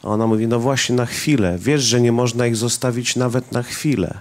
A ona mówi, no właśnie na chwilę. Wiesz, że nie można ich zostawić nawet na chwilę.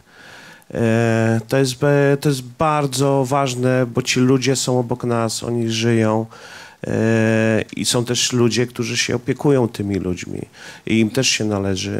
E, To jest, to jest bardzo ważne, bo ci ludzie są obok nas, oni żyją e, i są też ludzie, którzy się opiekują tymi ludźmi i im też się należy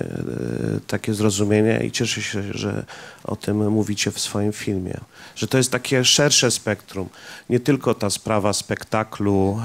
e, takie zrozumienie i cieszę się, że o tym mówicie w swoim filmie. Że to jest takie szersze spektrum, nie tylko ta sprawa spektaklu,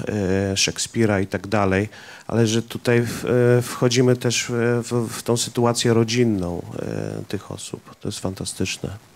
e, Szekspira i tak dalej, ale że tutaj e, wchodzimy też w, w, tą sytuację rodzinną e, tych osób. To jest fantastyczne.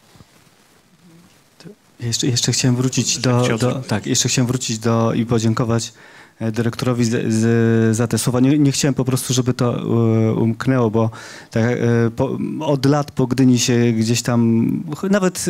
Jeszcze, jeszcze chciałem wrócić do, do, tak, jeszcze chciałem wrócić do i podziękować e, dyrektorowi z, z, za te słowa. Nie, nie chciałem po prostu, żeby to e, umknęło, bo tak, e, po, od lat po Gdyni się gdzieś tam, nawet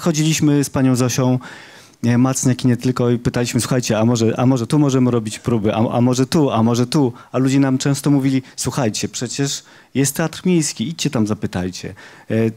chodziliśmy z panią Zosią Macniak i nie tylko i pytaliśmy, słuchajcie, a może, a może tu możemy robić próby, a, a może tu, a może tu, a ludzie nam często mówili, słuchajcie, przecież jest teatr miejski, idźcie tam, zapytajcie. E,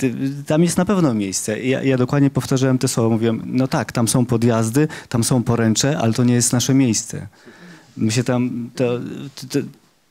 Tam jest na pewno miejsce. Ja, ja dokładnie powtarzałem te słowa, mówiłem, no tak, tam są podjazdy, tam są poręcze, ale to nie jest nasze miejsce. My się tam, to, to,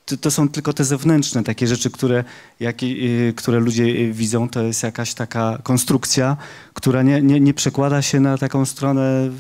to, to są tylko te zewnętrzne takie rzeczy, które, jakie, y, które ludzie y, widzą, to jest jakaś taka konstrukcja, która nie, nie, nie przekłada się na taką stronę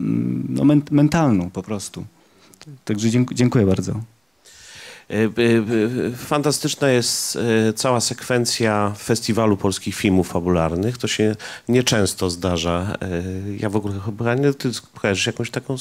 mm, no, men, mentalną po prostu. Także dziękuję bardzo. E, e, e, Fantastyczna jest cała sekwencja Festiwalu Polskich Filmów Fabularnych. To się nieczęsto zdarza. Ja w ogóle chyba nie, ty kojarzysz jakąś taką,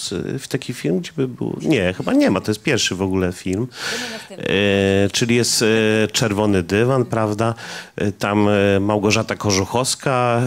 taki film, gdzie by był... Nie, chyba nie ma. To jest pierwszy w ogóle film. Czyli jest Czerwony Dywan, prawda? Tam Małgorzata Korzuchowska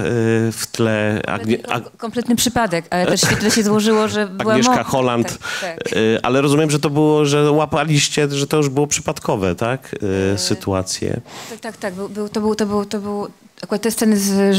w tle. Agnie, Ag, Kompletny przypadek, ale też świetnie się złożyło, że była Agnieszka Holland. Tak, tak. Ale rozumiem, że to było, że łapaliście, że to już było przypadkowe, tak? E, Sytuacje. Tak, tak, tak. Był, był, to, był, to, był, to był akurat te sceny z,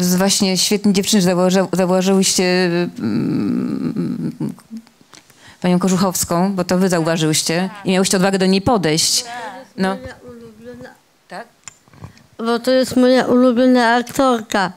z właśnie świetnie dziewczyny, że zauważy, zauważyłyście mm, panią Kożuchowską, bo to wy zauważyłyście i miałyście odwagę do niej podejść. No. Tak? bo to jest moja ulubiona aktorka.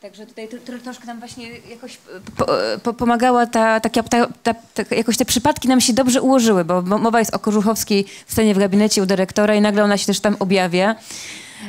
Także tutaj tro, tro, troszkę nam właśnie jakoś po, po, pomagała ta, ta, ta, ta, jakoś te przypadki nam się dobrze ułożyły, bo mo- mowa jest o Kożuchowskiej w scenie w gabinecie u dyrektora i nagle ona się też tam objawia.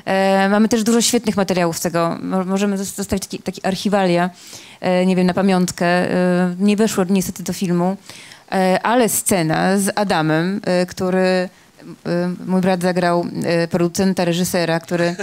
E, mamy też dużo świetnych materiałów z tego. Mo- Możemy zos- zostawić taki, taki archiwalia, e, nie wiem, na pamiątkę. E, nie weszło niestety do filmu, e, ale scena z Adamem, e, który e, mój brat zagrał e, producenta, reżysera, który...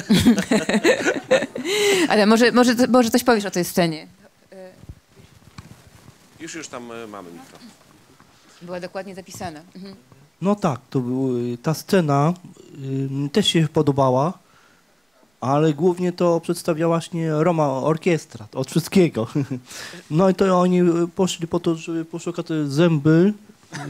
Ale może, może, może coś powiesz o tej scenie. Już, już tam mamy mikrofon. Była dokładnie zapisana. Mhm. No tak, to był, y, ta scena y, też się podobała, ale głównie to przedstawiała właśnie Roma Orkiestra, od wszystkiego. No i to oni y, poszli po to, żeby poszukać te zęby y,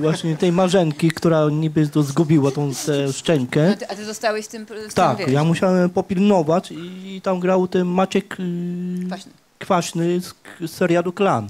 właśnie tej Marzenki, która niby zgubiła tą tę szczękę. A ty, a ty zostałeś z tym... Z Tak, tym, ja musiałem popilnować i tam grał ten Maciek y, Kwaśny. Kwaśny z, z serialu Klan.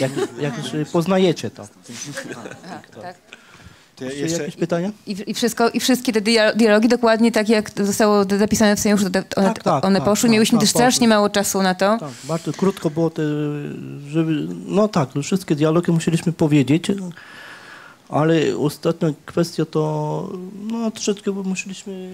Jak, jak już poznajecie to. Aha, tak. Jeszcze jakieś pytania? I, i, wszystko, I wszystkie te dia- dialogi dokładnie tak, jak zostało zapisane w scenariuszu, one, Tak, tak, one tak, poszły. tak, Mieliśmy tak, też strasznie mało czasu na to. Tak, bardzo krótko było te, żeby, no tak, wszystkie dialogi musieliśmy powiedzieć, ale ostatnia kwestia to, no troszeczkę musieliśmy,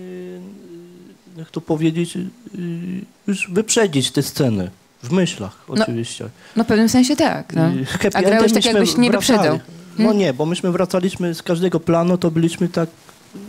jak to powiedzieć, y, już wyprzedzić te sceny w myślach No, oczywiście. No w pewnym sensie tak. No. Happy A grałeś tak, jakbyś nie wyprzedzał. No Hmm? nie, bo myśmy wracaliśmy z każdego planu, to byliśmy tak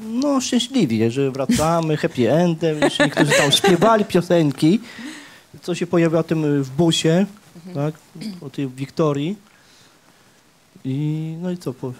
no szczęśliwi, że wracamy, happy endem, jeszcze niektórzy tam śpiewali piosenki, co się pojawia tym w busie, Mhm. tak, o tej Wiktorii. I no i co po...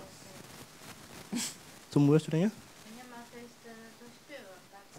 Co mówisz, Renia?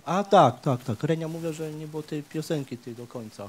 A tak, tak, tak. Renia mówiła, że nie było tej piosenki tej do końca.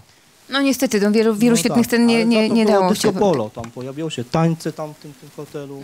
No niestety, no, wielu, wielu No świetnych tak, scen nie, ale nie, nie było dało się. polo, tam pojawiało się tańce tam w tym, tym hotelu.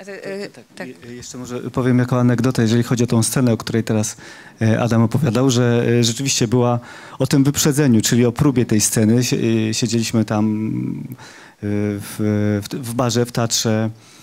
A ty, y, tak. Je- Jeszcze może powiem jako anegdotę, jeżeli chodzi o tą scenę, o której teraz e, Adam opowiadał, że e, rzeczywiście była o tym wyprzedzeniu, czyli o próbie tej sceny. Sie- e, Siedzieliśmy tam e, w, w, w barze, w teatrze e,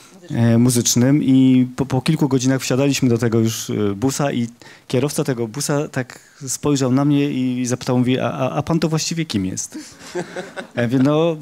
muzycznym i po, po kilku godzinach wsiadaliśmy do tego już e, busa i kierowca tego busa tak spojrzał na mnie i zapytał, mówi, a, a- pan to właściwie kim jest? Ja mówię, no,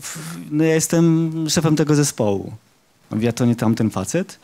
no ja jestem szefem tego zespołu. On Mówi, a to nie tamten facet?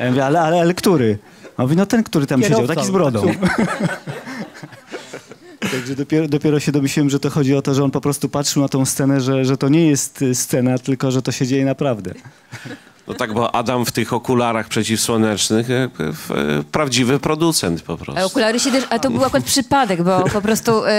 Ja mówię, ale, ale, ale który? On mówi, no ten, który tam Kierowca, siedział, taki z brodą. Także dopiero, dopiero się domyśliłem, że to chodzi o to, że on po prostu patrzył na tą scenę, że, że to nie jest scena, tylko że to się dzieje naprawdę. No tak, bo Adam w tych okularach przeciwsłonecznych, jakby w- e, prawdziwy producent po A prostu. okulary się też, a to był akurat przypadek, bo po prostu e,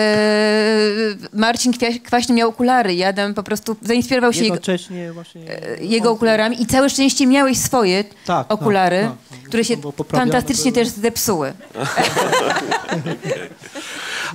Marcin Kwaśny miał okulary i Adam po prostu zainspirował się jego, właśnie... e, jego okularami i całe szczęście miałeś swoje tak, okulary, tak, tak. które się poprawione, fantastycznie to- też zepsuły.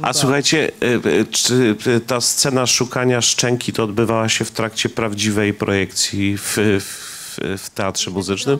A słuchajcie, czy ta scena szukania szczęki to odbywała się w trakcie prawdziwej projekcji w, w, w teatrze muzycznym?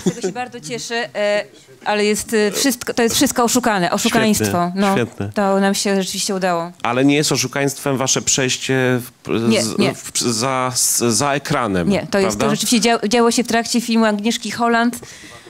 Z tego się bardzo cieszę, e, ale jest e, wszystko, to jest wszystko oszukane, oszukaństwo. Świetne, no, świetne. To nam się rzeczywiście udało. Ale nie jest oszukaństwem wasze przejście w, Nie, z, nie. W, za, za ekranem, Nie, to jest prawda? to rzeczywiście dzia, działo się w trakcie filmu Agnieszki Holland.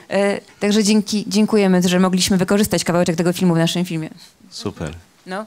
E, także dzięki, dziękujemy, że mogliśmy wykorzystać kawałeczek tego filmu w naszym filmie. Super. No.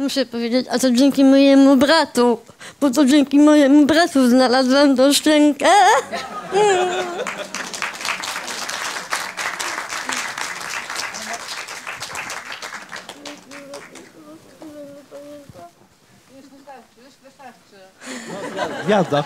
Muszę powiedzieć, a to dzięki mojemu bratu, bo to dzięki mojemu bratu znalazłam tą szczękę. Gwiazda.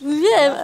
Wiem.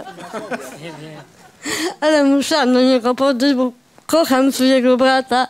Ale musiałam do niego podejść, bo kocham swojego brata.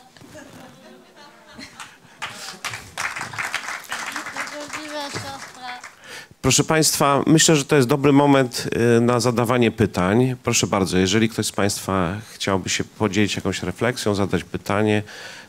Proszę Państwa, myślę, że to jest dobry moment y, na zadawanie pytań. Proszę bardzo, jeżeli ktoś z Państwa chciałby się podzielić jakąś refleksją, zadać pytanie,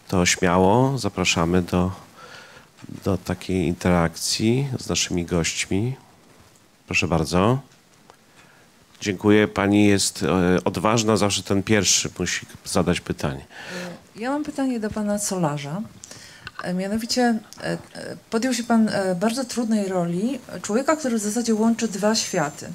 to śmiało zapraszamy do, do takiej interakcji z naszymi gośćmi. Proszę bardzo. Dziękuję. Pani jest e, odważna, zawsze ten pierwszy musi zadać pytanie. Ja mam pytanie do pana Solarza. E, Mianowicie e, e, podjął się pan bardzo trudnej roli człowieka, który w zasadzie łączy dwa światy.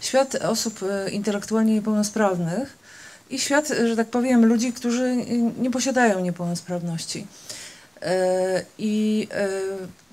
Świat osób intelektualnie niepełnosprawnych i świat, że tak powiem, ludzi, którzy nie posiadają niepełnosprawności. I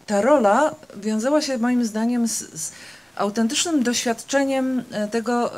ta rola wiązała się moim zdaniem z, z autentycznym doświadczeniem tego,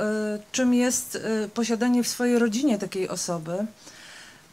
czym jest posiadanie w swojej rodzinie takiej osoby.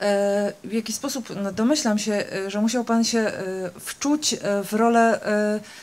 E, W jaki sposób, no domyślam się, e, że musiał Pan się e, wczuć w rolę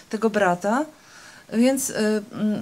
tego brata, więc mm,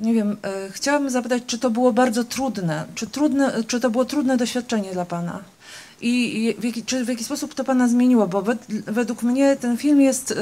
nie wiem, chciałabym zapytać, czy to było bardzo trudne, czy, trudne, czy to było trudne doświadczenie dla Pana? I w jaki, czy w jaki sposób to Pana zmieniło? Bo wed, według mnie ten film jest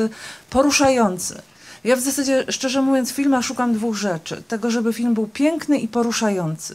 poruszający. Ja w zasadzie, szczerze mówiąc, w filmach szukam dwóch rzeczy. Tego, żeby film był piękny i poruszający.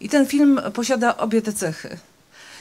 I ten film posiada obie te cechy.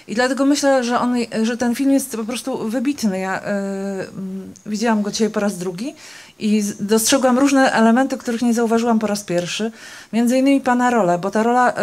I dlatego myślę, że, on, że ten film jest po prostu wybitny. Ja y, mm, widziałam go dzisiaj po raz drugi i dostrzegłam różne elementy, których nie zauważyłam po raz pierwszy. Między innymi pana rolę, bo ta rola y,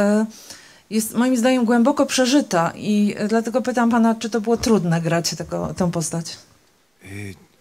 jest moim zdaniem głęboko przeżyta i y, dlatego pytam pana, czy to było trudne grać tego, tę postać.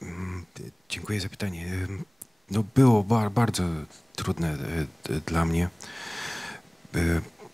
Mm, Dziękuję za pytanie. No było ba- bardzo trudne dla mnie.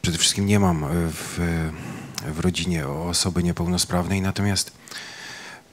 Przede wszystkim nie mam w, w rodzinie osoby niepełnosprawnej, natomiast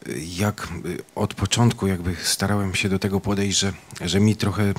y, jak y, od początku jakby starałem się do tego podejść, że, że mi trochę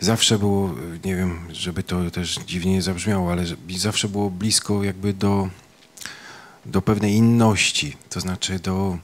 zawsze było, y, nie wiem, żeby to też dziwnie nie zabrzmiało, ale mi zawsze było blisko jakby do, do pewnej inności, to znaczy do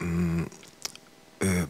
mm, y,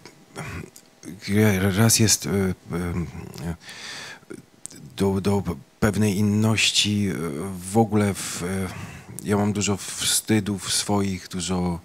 raz jest y, y, do, do pewnej inności y, w ogóle w, y, ja mam dużo wstydów swoich, dużo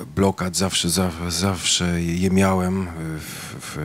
e, blokad zawsze, za, zawsze je miałem. W, w,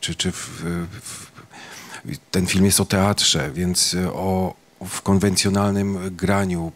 czy, czy w, ten film jest o teatrze, więc o, w konwencjonalnym graniu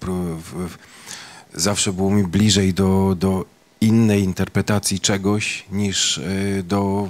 zawsze było mi bliżej do, do innej interpretacji czegoś niż do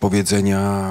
powiedzenia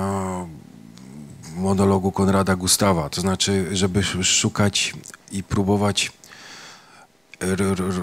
monologu Konrada Gustawa. To znaczy, żeby sz- szukać i próbować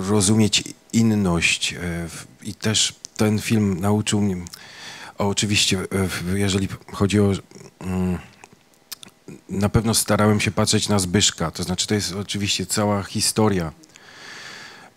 rozumieć inność. e, I też ten film nauczył mnie, oczywiście, e, jeżeli chodzi o. mm, Na pewno starałem się patrzeć na Zbyszka, to znaczy to jest oczywiście cała historia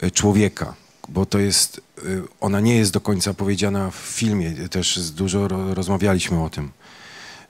e, człowieka, bo to jest, ona nie jest do końca powiedziana w filmie, też dużo ro- rozmawialiśmy o tym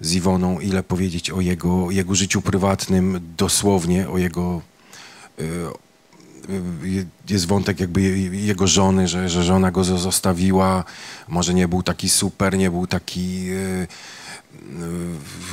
z Iwoną, ile powiedzieć o jego, jego życiu prywatnym, dosłownie o jego. y, y, Jest wątek jakby je- jego żony, że, że żona go zo- zostawiła. Może nie był taki super, nie był taki y,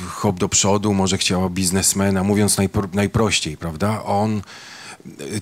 hop do przodu, może chciała biznesmena, mówiąc najpro, najprościej, prawda? On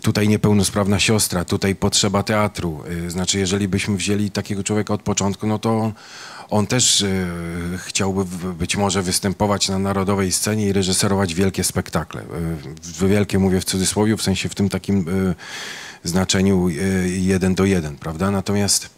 tutaj niepełnosprawna siostra, tutaj potrzeba teatru. Y, Znaczy, jeżeli byśmy wzięli takiego człowieka od początku, no to on, też y, chciałby być może występować na narodowej scenie i reżyserować wielkie spektakle. Y, wielkie mówię w cudzysłowie, w sensie w tym takim znaczeniu jeden do jeden, prawda? Natomiast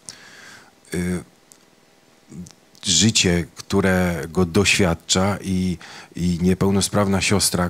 życie, które go doświadcza i, i niepełnosprawna siostra,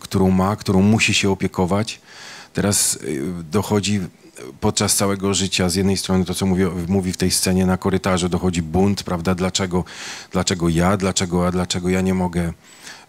którą ma, którą musi się opiekować, teraz y, dochodzi podczas całego życia, z jednej strony to, co mówi, mówi w tej scenie na korytarzu, dochodzi bunt, prawda, dlaczego, dlaczego ja, dlaczego, a dlaczego ja nie mogę,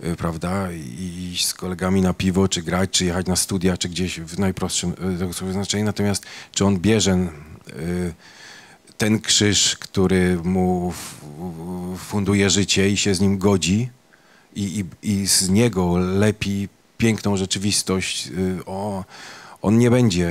y, prawda, i- iść z kolegami na piwo, czy grać, czy jechać na studia, czy gdzieś w najprostszym y, znaczeniu, natomiast czy on bierze y, ten krzyż, który mu funduje życie i się z nim godzi i, i, i z niego lepi piękną rzeczywistość, y, o, on nie będzie.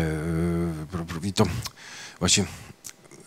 y, I to właśnie.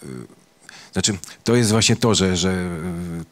y, Znaczy, to jest właśnie to, że, że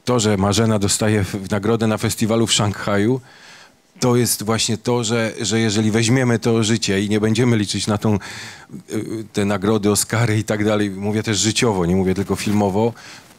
to, że Marzena dostaje nagrodę na festiwalu w Szanghaju, to jest właśnie to, że, że jeżeli weźmiemy to życie i nie będziemy liczyć na tą, te nagrody, Oscary i tak dalej, mówię też życiowo, nie mówię tylko filmowo,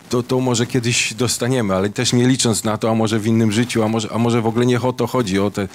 to, to może kiedyś dostaniemy, ale też nie licząc na to, a może w innym życiu, a może, a może w ogóle nie o to chodzi, o te,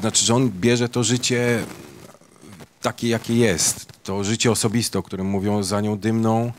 znaczy, że on bierze to życie takie, jakie jest, to życie osobiste, o którym mówią za nią dymną,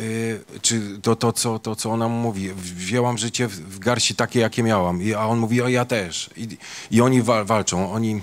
y, czy to, to, co, to, co ona mówi. Wzięłam życie w, w garści takie, jakie miałam. I, a on mówi, o ja też. I, i oni wal, walczą. Oni,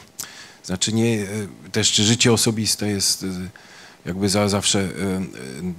znaczy nie, y, też czy życie osobiste jest y, jakby za, zawsze y, y,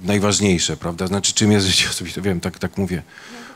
najważniejsze, prawda? Znaczy czym jest życie osobiste? Wiem, tak, tak mówię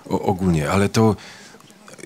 o, ogólnie, ale to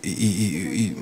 i, i, i,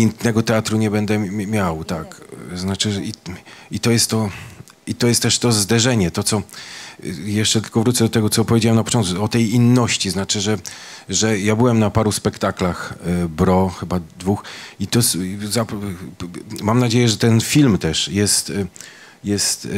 innego teatru nie będę mi- miał, tak. Znaczy, i, i to jest to, i to jest też to zderzenie, to co, jeszcze tylko wrócę do tego, co powiedziałem na początku, o tej inności, znaczy, że, że ja byłem na paru spektaklach y, Bro, chyba dwóch i to, mam nadzieję, że ten film też jest, jest y,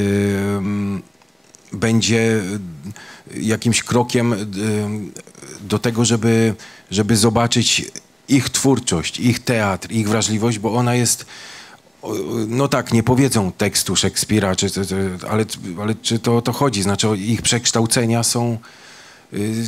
będzie jakimś krokiem y, do tego, żeby, żeby zobaczyć ich twórczość, ich teatr, ich wrażliwość, bo ona jest, no tak, nie powiedzą tekstu Szekspira, czy, ale, ale czy to o to chodzi? Znaczy ich przekształcenia są, y,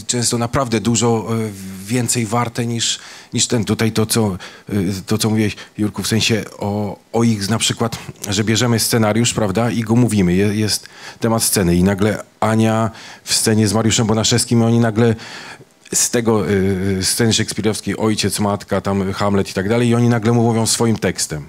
często naprawdę dużo y, więcej warte niż, niż ten. Tutaj to co, y, to, co mówiłeś, Jurku, w sensie o, o ich na przykład, że bierzemy scenariusz, prawda, i go mówimy. Je, jest temat sceny i nagle Ania w scenie z Mariuszem Bonaszewskim, oni nagle z tego y, sceny szekspirowskiej ojciec, matka, tam Hamlet i tak dalej i oni nagle mówią swoim tekstem.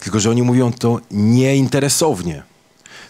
Tylko, że oni mówią to nieinteresownie.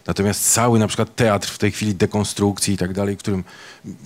Natomiast cały na przykład teatr w tej chwili dekonstrukcji i tak dalej, którym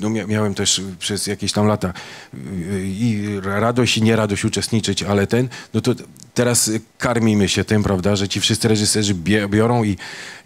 no, mia miałem też przez jakieś tam lata y, i radość i nieradość uczestniczyć, ale ten, no to teraz karmimy się tym, prawda, że ci wszyscy reżyserzy biorą i,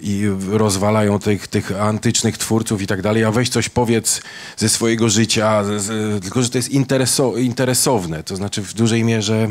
i rozwalają tych, tych antycznych twórców i tak dalej, a weź coś powiedz ze swojego życia, z, tylko że to jest intereso interesowne, to znaczy w dużej mierze,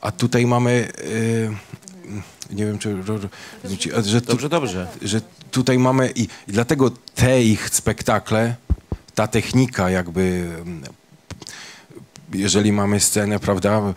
a tutaj mamy... Y, nie wiem, czy... Że tu, Dobrze, dobrze. Że tutaj mamy... I, I dlatego te ich spektakle, ta technika jakby... Jeżeli mamy scenę, prawda,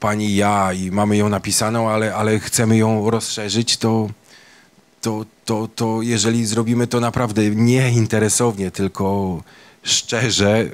pani ja i mamy ją napisaną, ale, ale chcemy ją rozszerzyć, to, to, to, to jeżeli zrobimy to naprawdę nieinteresownie, tylko szczerze,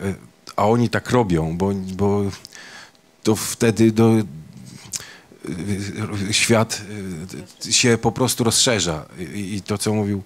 a oni tak robią, bo, bo to wtedy do, świat się po prostu rozszerza. I, to, co mówił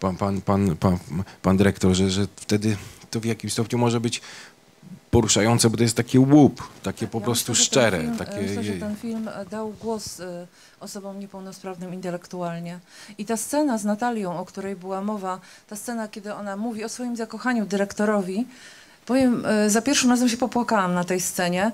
pan, pan, pan, pan, pan dyrektor, że, że wtedy to w jakimś stopniu może być poruszające, bo to jest taki łup, takie po Ja prostu myślę, szczere. Film, takie, Myślę, że ten film dał głos e, osobom niepełnosprawnym intelektualnie. I ta scena z Natalią, o której była mowa, ta scena, kiedy ona mówi o swoim zakochaniu dyrektorowi, powiem, e, za pierwszym razem się popłakałam na tej scenie.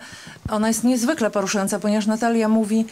Ona jest niezwykle poruszająca, ponieważ Natalia mówi,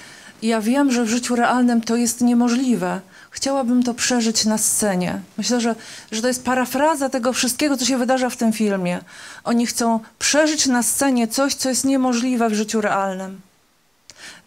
ja wiem, że w życiu realnym to jest niemożliwe. Chciałabym to przeżyć na scenie. Myślę, że, że to jest parafraza tego wszystkiego, co się wydarza w tym filmie. Oni chcą przeżyć na scenie coś, co jest niemożliwe w życiu realnym.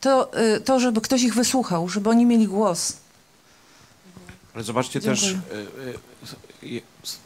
To, y, to żeby ktoś ich wysłuchał, żeby oni mieli głos. Ale zobaczcie też, e, e, je- ten,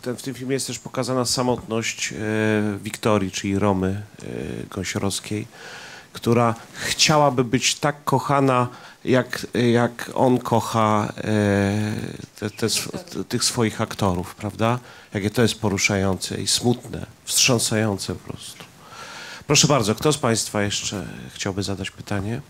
w tym filmie jest też pokazana samotność e, Wiktorii, czyli Romy e, Gąsiorowskiej, która chciałaby być tak kochana, jak, jak on kocha e, te, te, tych swoich aktorów, prawda? Jakie to jest poruszające i smutne, wstrząsające po prostu. Proszę bardzo, kto z Państwa jeszcze chciałby zadać pytanie?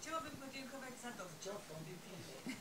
Chciałabym podziękować za dowcip w tym filmie.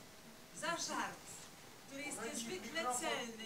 Za żart, który jest niezwykle celny.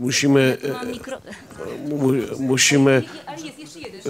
Musimy... E, musimy... Ale jest jeszcze jeden.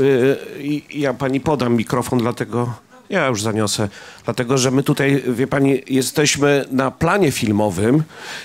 I ja pani podam mikrofon, dlatego ja już zaniosę. Dlatego, że my tutaj, wie pani, jesteśmy na planie filmowym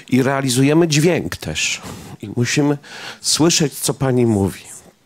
i realizujemy dźwięk też. I musimy słyszeć, co pani mówi.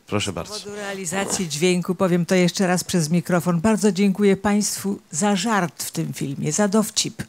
Proszę Z bardzo. powodu realizacji dźwięku powiem to jeszcze raz przez mikrofon. Bardzo dziękuję Państwu za żart w tym filmie, za dowcip,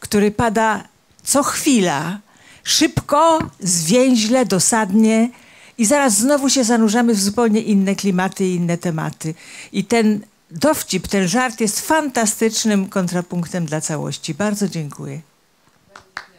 który pada co chwila, szybko, zwięźle, dosadnie i zaraz znowu się zanurzamy w zupełnie inne klimaty i inne tematy. I ten dowcip, ten żart jest fantastycznym kontrapunktem dla całości. Bardzo dziękuję.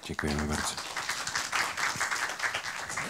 Dziękujemy bardzo.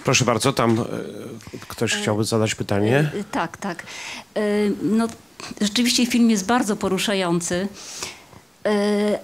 Proszę bardzo, tam e, ktoś chciałby zadać pytanie. Y, Tak, tak. Y, No, rzeczywiście film jest bardzo poruszający, y,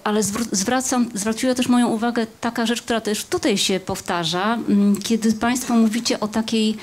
ale zwró- zwracam, zwróciła też moją uwagę taka rzecz, która też tutaj się powtarza, mm, kiedy Państwo mówicie o takiej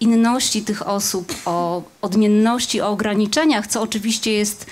inności tych osób, o odmienności, o ograniczeniach, co oczywiście jest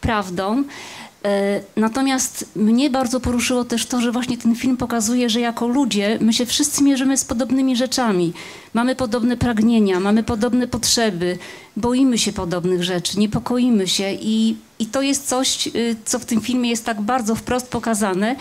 prawdą. E, Natomiast mnie bardzo poruszyło też to, że właśnie ten film pokazuje, że jako ludzie my się wszyscy mierzymy z podobnymi rzeczami. Mamy podobne pragnienia, mamy podobne potrzeby, boimy się podobnych rzeczy, niepokoimy się i, i to jest coś, y, co w tym filmie jest tak bardzo wprost pokazane.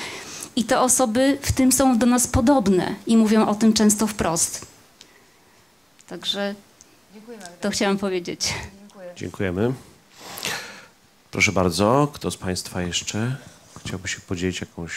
I te osoby w tym są do nas podobne i mówią o tym często wprost. Także to chciałam powiedzieć. Dziękujemy. Proszę bardzo, kto z Państwa jeszcze chciałby się podzielić jakąś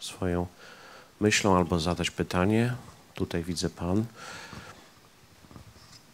swoją myślą albo zadać pytanie? Tutaj widzę Pan.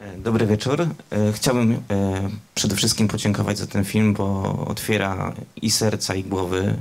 E, Dobry wieczór. E, Chciałbym e, przede wszystkim podziękować za ten film, bo otwiera i serca, i głowy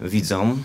widzom.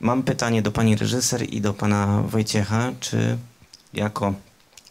Mam pytanie do pani reżyser i do pana Wojciecha, czy jako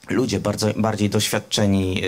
ludzie bardzo, bardziej doświadczeni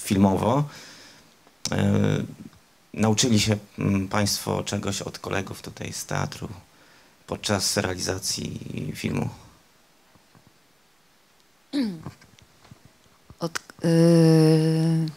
filmowo, nauczyli się mm, Państwo czegoś od kolegów tutaj z teatru podczas realizacji filmu? Od, yy,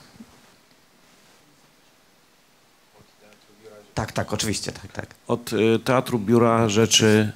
Tak, tak, oczywiście, tak, tak. Od y, Teatru Biura Rzeczy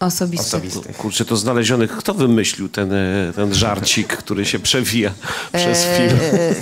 osobistych. Osobistych. Kurczę, to znalezionych. Kto wymyślił ten, e, ten żarcik, który się przewija przez film? e,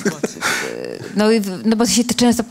No, no bo się to często,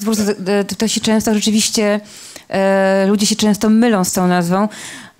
wrócę, do- to, to się często rzeczywiście, e, ludzie się często mylą z tą nazwą,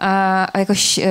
a, jakoś e,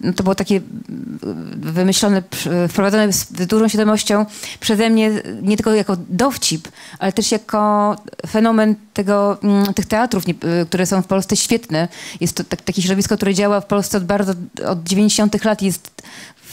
no to było takie mm, wymyślone, pr- wprowadzone z dużą świadomością przeze mnie, nie tylko jako dowcip, ale też jako fenomen tego, mm, tych teatrów, y, które są w Polsce świetne. Jest to tak, takie środowisko, które działa w Polsce od bardzo, od 90 lat jest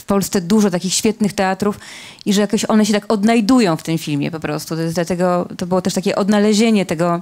w Polsce dużo takich świetnych teatrów i że jakoś one się tak odnajdują w tym filmie po prostu. Dlatego to było też takie odnalezienie tego,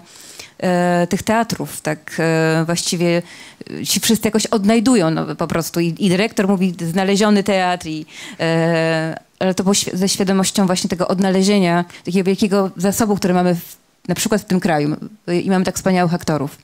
e, tych teatrów, tak e, właściwie e, ci wszyscy jakoś odnajdują no, po prostu I, i dyrektor mówi znaleziony teatr i e, ale to było ze świadomością właśnie tego odnalezienia takiego wielkiego zasobu, który mamy w, na przykład w tym kraju i mamy tak wspaniałych aktorów.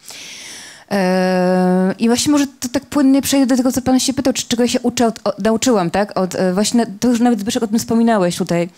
Eee, I właśnie może to tak płynnie przejdę do tego, co pan się pytał, czy czego ja się uczę, od, od, nauczyłam, tak? Od, e, właśnie, to już nawet Zbyszek o tym wspominałeś tutaj.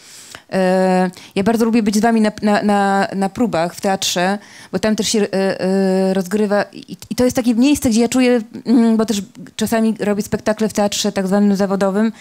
Eee, ja bardzo lubię być z wami na, na, na, na próbach w teatrze, bo tam też się e, e, rozgrywa i, i to jest takie miejsce, gdzie ja czuję, mm, bo też czasami robię spektakle w teatrze tak zwanym zawodowym ym,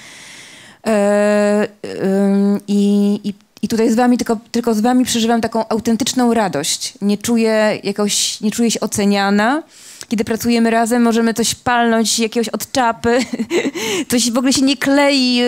i, i, I tutaj z wami, tylko, tylko z wami przeżywam taką autentyczną radość. Nie czuję jakoś, nie czuję się oceniana. Kiedy pracujemy razem, możemy coś palnąć, jakiegoś od czapy, coś w ogóle się nie klei, yy,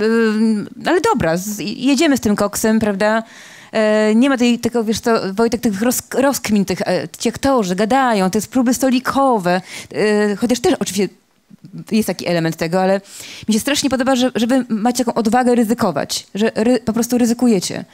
yy, ale dobra, jedziemy z tym koksem, prawda? E, nie ma tej, tego, wiesz co, Wojtek, tych roz, rozkmin, tych, e, ci aktorzy gadają, te próby stolikowe, e, chociaż też oczywiście jest taki element tego, ale mi się strasznie podoba, że, że wy macie taką odwagę ryzykować, że ry, po prostu ryzykujecie.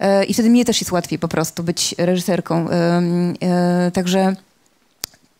E, I wtedy mnie też jest łatwiej po prostu być reżyserką. E, e, także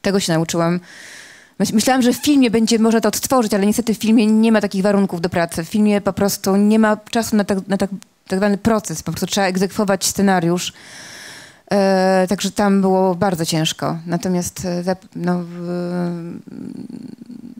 tego się nauczyłam. Myś- Myślałam, że w filmie będzie można to odtworzyć, ale niestety w filmie nie ma takich warunków do pracy. W filmie po prostu nie ma czasu na tak, na tak, tak zwany proces. Po prostu trzeba egzekwować scenariusz. E, także tam było bardzo ciężko. Natomiast e, no, w-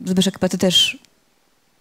Zbyszek, chyba ty też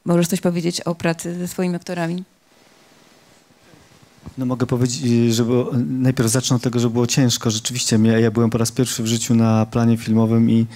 możesz coś powiedzieć o pracy ze swoimi aktorami. No mogę powiedzieć, że było, najpierw zacznę od tego, że było ciężko. Rzeczywiście, ja, ja byłem po raz pierwszy w życiu na planie filmowym i,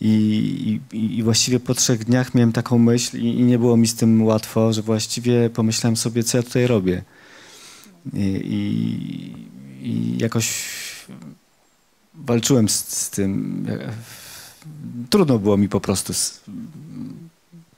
i, i, i właściwie po trzech dniach miałem taką myśl i, i nie było mi z tym łatwo, że właściwie pomyślałem sobie, co ja tutaj robię. I, i, jakoś walczyłem z, z tym. Trudno było mi po prostu z,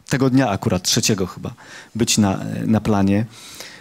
tego dnia akurat, trzeciego chyba, być na, na planie.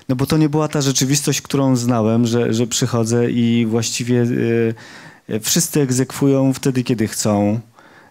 No bo to nie była ta rzeczywistość, którą znałem, że, że przychodzę i właściwie y, wszyscy egzekwują wtedy, kiedy chcą.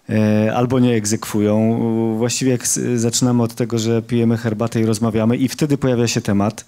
y, Albo nie egzekwują. Właściwie jak zaczynamy od tego, że pijemy herbatę i rozmawiamy, i wtedy pojawia się temat,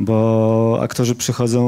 bo aktorzy przychodzą,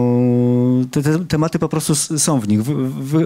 te, te tematy po prostu są w nich, wy, wy,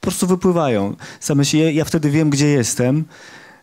po prostu wypływają. Same się, ja, wtedy wiem, gdzie jestem.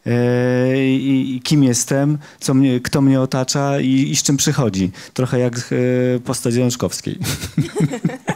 e, I, i kim jestem, co mnie, kto mnie otacza i, i z czym przychodzi. Trochę jak e, postać Jączkowskiej.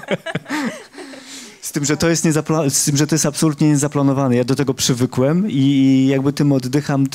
Tym, że to jest z tym, że to jest absolutnie niezaplanowane. Ja do tego przywykłem i, jakby tym oddycham,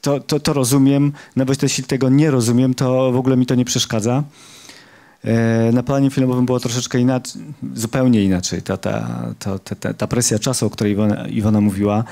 to, to, to rozumiem. Nawet jeśli tego nie rozumiem, to w ogóle mi to nie przeszkadza. E, Na planie filmowym było troszeczkę inaczej, zupełnie inaczej. Ta, ta, ta, ta, ta presja czasu, o której Iwona, Iwona mówiła,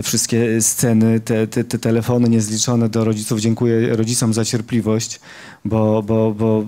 te wszystkie sceny, te, te, te telefony niezliczone do rodziców. Dziękuję rodzicom za cierpliwość, bo, bo, bo,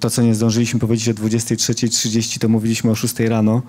to, co nie zdążyliśmy powiedzieć o 23.30, to mówiliśmy o 6 rano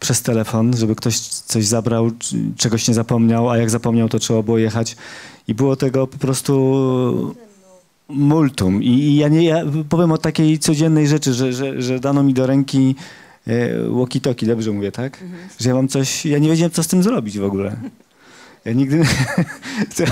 przez telefon, żeby ktoś coś zabrał, czegoś nie zapomniał, a jak zapomniał, to trzeba było jechać. I było tego po prostu multum. I, i ja nie ja powiem o takiej codziennej rzeczy, że, że, że dano mi do ręki e, walkie-talkie, dobrze mówię, tak? Że ja mam coś, ja nie wiedziałem, co z tym zrobić w ogóle. Ja nigdy... to,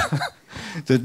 to, e,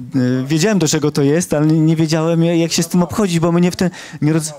wiedziałem, do czego to jest, ale nie, wiedziałem, jak się z tym obchodzić, bo my nie w ten... Nie roz...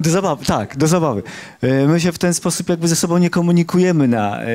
Do zabawy, tak, do zabawy. E, My się w ten sposób jakby ze sobą nie komunikujemy na, e,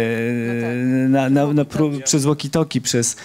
na, na, na pró- przez walkie-talkie, przez...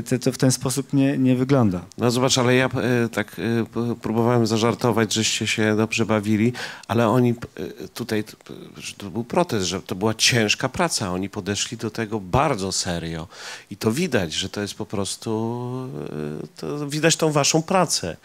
to, to w ten sposób nie, nie wygląda. No zobacz, ale ja e, tak e, próbowałem zażartować, żeście się dobrze bawili, ale oni e, tutaj, to był protest, że to była ciężka praca. Oni podeszli do tego bardzo serio i to widać, że to jest po prostu, e, to widać tą waszą pracę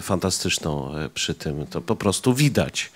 fantastyczną przy tym. To po prostu widać.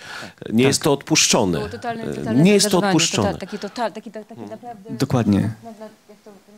Nie jest to odpuszczone. Było totalne, totalne Nie jest to odpuszczone. Tota, taki, total, taki, taki naprawdę... Dokładnie.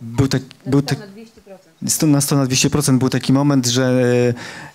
Był, tak, był tak, na 200%. sto- na 100 na 200% był taki moment, że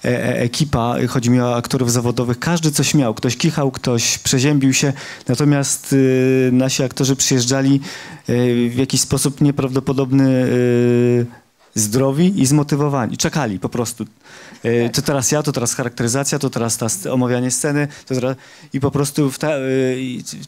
e, e, ekipa, chodzi mi o aktorów zawodowych, każdy coś miał. Ktoś kichał, ktoś przeziębił się, natomiast e, nasi aktorzy przyjeżdżali e, w jakiś sposób nieprawdopodobny e, zdrowi i zmotywowani. Czekali po prostu. E, To teraz ja, to teraz charakteryzacja, to teraz ta, omawianie sceny. To teraz, I po prostu ta, e,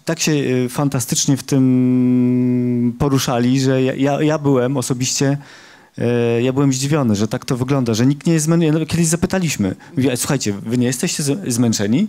tak się e, fantastycznie w tym poruszali, że ja, ja, byłem osobiście ja byłem zdziwiony, że tak to wygląda, że nikt nie jest zmęczony. Kiedyś zapytaliśmy, słuchajcie, wy nie jesteście zmęczeni?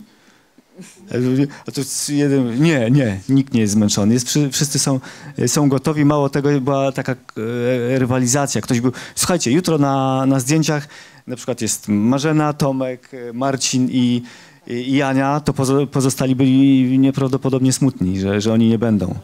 A to jeden, nie, nie, nikt nie jest zmęczony. Jest, wszy- wszyscy są, są gotowi. Mało tego, była taka e, rywalizacja. Ktoś był, słuchajcie, jutro na, na zdjęciach na przykład jest Marzena, Tomek, e, Marcin i, i Ania, to pozo, pozostali byli nieprawdopodobnie smutni, że, że oni nie będą.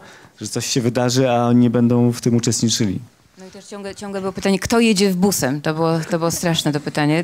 Że coś się wydarzy, a oni nie będą w tym uczestniczyli. No i też ciągle, ciągle było pytanie, kto jedzie w busem? To było, to było straszne to pytanie.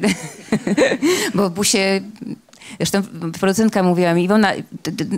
Bo w busie, zresztą producentka mówiła mi, Iwona,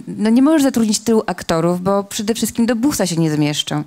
no nie możesz zatrudnić tylu aktorów, bo przede wszystkim do busa się nie zmieszczą.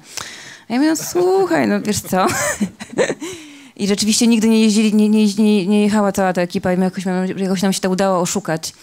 A ja mówię, no słuchaj, no wiesz co? I rzeczywiście nigdy nie jeździli, nie, nie, nie, nie jechała cała ta ekipa i jakoś, jakoś nam się to udało oszukać.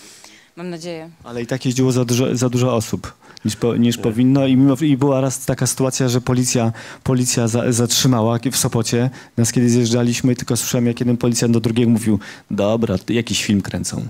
Mam nadzieję. Ale i tak jeździło za dużo, za dużo osób niż, po, niż powinno. I, mimo, I była raz taka sytuacja, że policja, policja za, zatrzymała w Sopocie nas, kiedy zjeżdżaliśmy i tylko słyszałem, jak jeden policjant do drugiego mówił, dobra, jakiś film kręcą.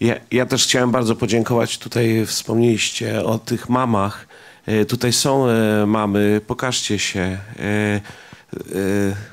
Ja, ja też chciałem bardzo podziękować. Tutaj wspomnieliście o tych mamach. E, Tutaj są e, mamy, pokażcie się. E, e,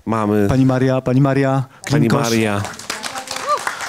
mamy. Pani Maria, pani Maria Pani Maria.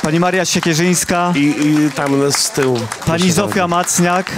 Pani Maria Siekierzyńska, I, I tam z tyłu. pani Zofia Macniak.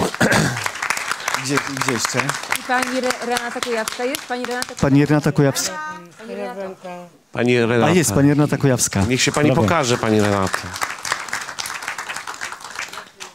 Gdzie, gdzie jeszcze? I pani Re- Renata Kujawska jest? Pani Renata Pani Renata Kujawska. Pani Renata. Pani Renata. A jest, pani Renata Kujawska. Niech się pani Brawo. pokaże, pani Renata.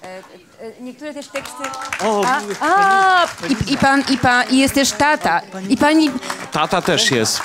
E, Niektóre też teksty. O, A, a i, i pan, i pan, i jest też tata. I pani, Tata też jest.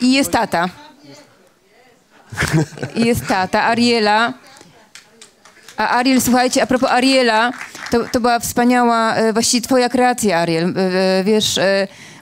i jest tata. I jest tata, Ariela. A Ariel, słuchajcie, a propos Ariela, to, to była wspaniała, e, właściwie twoja kreacja, Ariel. E, e, Wiesz,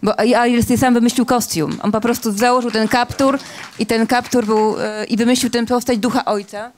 bo Ariel sobie sam wymyślił kostium. On po prostu założył ten kaptur i ten kaptur był, i wymyślił tę postać ducha ojca.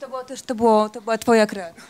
To było też, to było, to była twoja kreacja.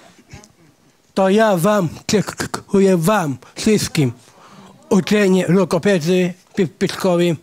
to ja wam dziękuję wam wszystkim. Uczenie logopedy w Piotrkowie,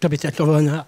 tobie też Owona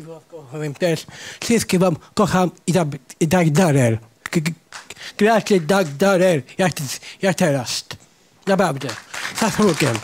i Włoskowym też. Wszystkich wam kocham i tak, i tak dalej. Gracie tak dalej, jak, jak teraz. Naprawdę. Zasługiem.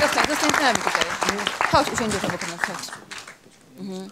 Zostań, zostań z nami tutaj. Chodź, usiądziesz obok nas, chodź.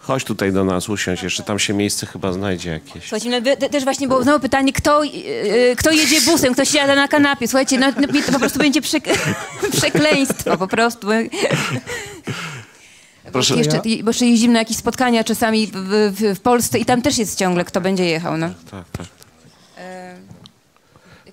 Chodź tutaj do nas, usiądź. Jeszcze tam się miejsce chyba znajdzie jakieś. Słuchajcie, no, też właśnie było znowu pytanie, kto, yy, kto jedzie busem, kto siada na kanapie. Słuchajcie, no, no to po prostu będzie przek przekleństwo, po prostu. Proszę. Jeszcze, bo jeszcze jeździmy na jakieś spotkania czasami w, w, w Polsce i tam też jest ciągle, kto będzie jechał, no. Tak, tak. E,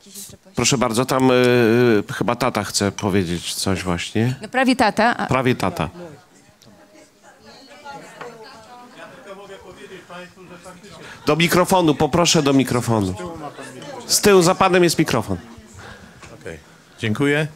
jeszcze poś- Proszę bardzo, tam y, chyba tata chce powiedzieć coś właśnie. No prawie tata. A, Prawie tata. Do mikrofonu, poproszę do mikrofonu. Z tyłu za panem jest mikrofon. Okej, dziękuję.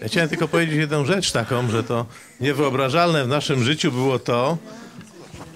Ja chciałem tylko powiedzieć jedną rzecz taką, że to niewyobrażalne w naszym życiu było to,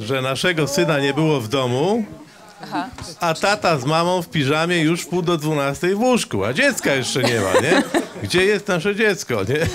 że naszego syna nie było w domu, aha. a tata z mamą w piżamie już w pół do dwunastej w łóżku, a dziecka jeszcze nie ma, nie? Gdzie jest nasze dziecko, nie?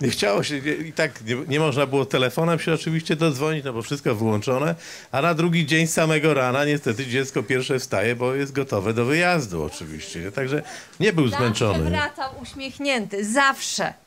Nie chciało się, nie, i tak nie, nie można było telefonem się oczywiście dodzwonić, no bo wszystko wyłączone, a na drugi dzień samego rana niestety dziecko pierwsze wstaje, bo jest gotowe do wyjazdu oczywiście, nie? Także nie był zmęczony. Nie? wracał uśmiechnięty, zawsze.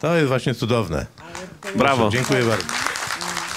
To jest właśnie cudowne. Brawo. Proszę, dziękuję bardzo.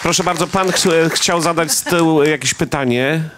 Proszę bardzo, pan ch chciał zadać z tyłu jakieś pytanie.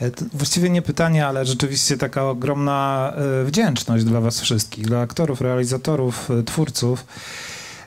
E, to Właściwie nie pytanie, ale rzeczywiście taka ogromna e, wdzięczność dla Was wszystkich, dla aktorów, realizatorów, e, twórców.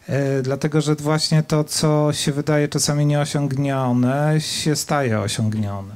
E, Dlatego, że właśnie to, co się wydaje czasami nieosiągnione, się staje osiągnione.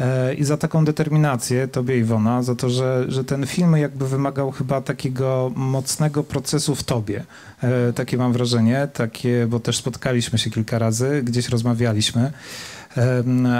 E, I za taką determinację Tobie, Iwona, za to, że, że ten film jakby wymagał chyba takiego mocnego procesu w Tobie. E, Takie mam wrażenie, takie, bo też spotkaliśmy się kilka razy, gdzieś rozmawialiśmy.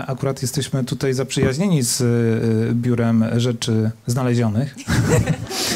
Akurat jesteśmy tutaj zaprzyjaźnieni z Biurem Rzeczy Znalezionych.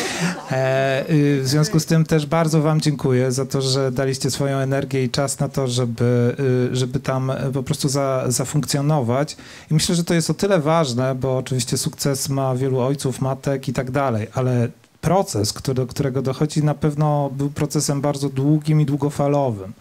E, y, W związku z tym też bardzo Wam dziękuję za to, że daliście swoją energię i czas na to, żeby, y, żeby tam e, po prostu za, zafunkcjonować. I myślę, że to jest o tyle ważne, bo oczywiście sukces ma wielu ojców, matek i tak dalej, ale proces, który, do którego dochodzi, na pewno był procesem bardzo długim i długofalowym.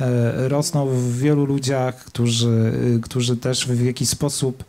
E, Rosną w wielu ludziach, którzy, y, którzy też w jakiś sposób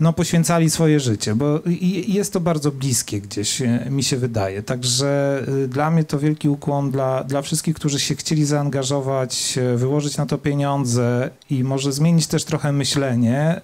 no, poświęcali swoje życie, bo jest to bardzo bliskie gdzieś, e, mi się wydaje. Także y, dla mnie to wielki ukłon dla, dla wszystkich, którzy się chcieli zaangażować, e, wyłożyć na to pieniądze i może zmienić też trochę myślenie,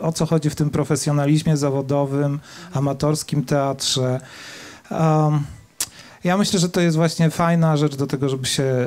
o co chodzi w tym profesjonalizmie zawodowym, amatorskim teatrze. Um, ja myślę, że to jest właśnie fajna rzecz do tego, żeby się,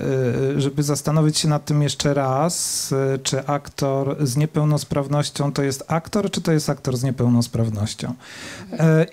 y, żeby zastanowić się nad tym jeszcze raz, y, czy aktor z niepełnosprawnością to jest aktor, czy to jest aktor z niepełnosprawnością.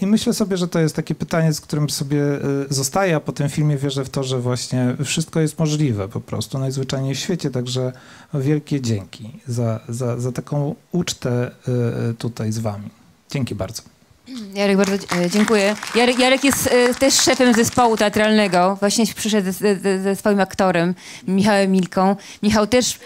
I myślę sobie, że to jest takie pytanie, z którym sobie y, zostaję, a po tym filmie wierzę w to, że właśnie wszystko jest możliwe po prostu najzwyczajniej w świecie, także wielkie dzięki za, za, za taką ucztę y, y, tutaj z wami. Dzięki bardzo. Jarek, bardzo e, dziękuję. Jarek, Jarek jest e, też szefem zespołu teatralnego. Właśnie przyszedł ze, ze, ze swoim aktorem, Michałem Milką. Michał też...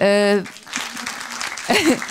E,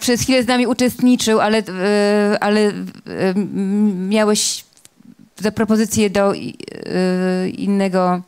przez chwilę z nami uczestniczył, ale, e, ale e, miałeś zapropozycję do innego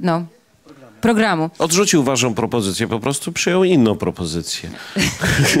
no, programu. Odrzucił waszą propozycję, po prostu przyjął inną propozycję.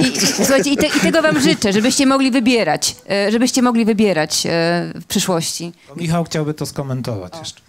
I, słuchajcie, i, te, i tego wam życzę, żebyście mogli wybierać, e, żebyście mogli wybierać e, w przyszłości. Michał chciałby to skomentować jeszcze.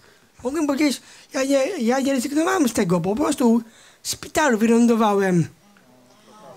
Mogę powiedzieć, ja nie, ja nie rezygnowałem z tego, po prostu w szpitalu wylądowałem.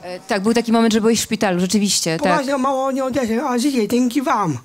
E, Tak, był taki moment, że byłeś w szpitalu, rzeczywiście. Tak. Poważnie mało nie odeszłem, a życie dzięki wam.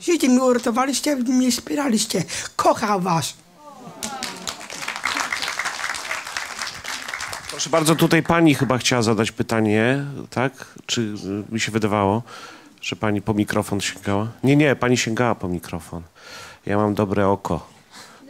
Życie mi uratowaliście, mnie wspieraliście. Kocham was. Proszę bardzo, tutaj pani chyba chciała zadać pytanie, tak? Czy y, mi się wydawało, że pani po mikrofon sięgała? Nie, nie, pani sięgała po mikrofon. Ja mam dobre oko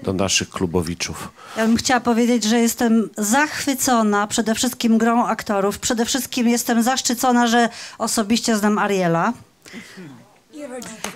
do naszych klubowiczów. Ja bym chciała powiedzieć, że jestem zachwycona przede wszystkim grą aktorów. Przede wszystkim jestem zaszczycona, że osobiście znam Ariela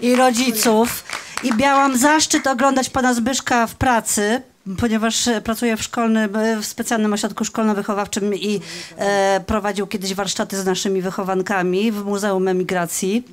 i rodziców. I miałam zaszczyt oglądać pana Zbyszka w pracy, ponieważ e, pracuję w szkolnym, e, w specjalnym ośrodku szkolno-wychowawczym i e, prowadził kiedyś warsztaty z naszymi wychowankami w Muzeum Emigracji.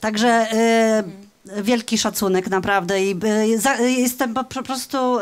Także e, wielki szacunek naprawdę i e, jestem po, prostu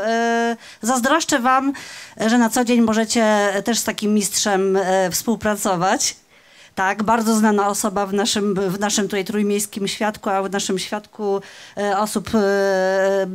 zazdroszczę wam, że na co dzień możecie też z takim mistrzem współpracować. Tak, bardzo znana osoba w naszym, w naszym tutaj trójmiejskim świadku, a w naszym świadku e, osób, e,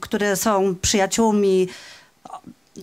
które są przyjaciółmi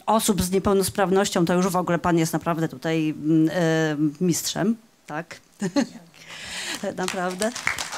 osób z niepełnosprawnością, to już w ogóle pan jest naprawdę tutaj e, mistrzem, tak? naprawdę.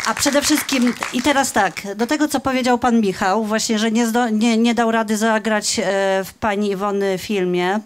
A przede wszystkim, i teraz tak, do tego, co powiedział pan Michał, właśnie, że nie, zdo, nie, nie dał rady zagrać w pani Iwony filmie.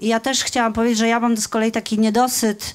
I ja też chciałam powiedzieć, że ja mam z kolei taki niedosyt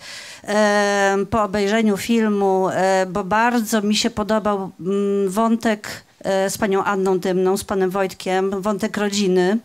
po obejrzeniu filmu, e, bo bardzo mi się podobał mm, wątek e, z panią Anną Dymną, z panem Wojtkiem, wątek rodziny.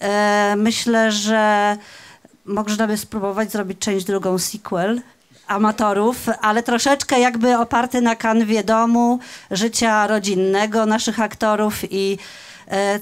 E, myślę, że można by spróbować zrobić część drugą sequel amatorów, ale troszeczkę jakby oparty na kanwie domu, życia rodzinnego naszych aktorów i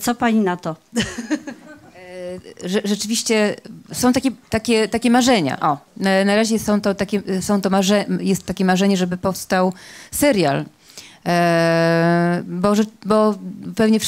co pani na to? Rze- rzeczywiście są takie, takie, takie marzenia. O, na, na razie są to takie, są to marze, jest takie marzenie, żeby powstał serial. E, bo, bo pewnie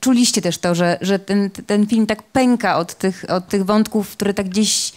czuliście też to, że, że ten, ten film tak pęka od tych, od tych wątków, które tak gdzieś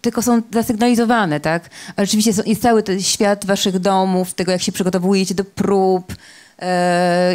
tylko są zasygnalizowane, tak? Ale rzeczywiście jest cały ten świat waszych domów, tego jak się przygotowujecie do prób,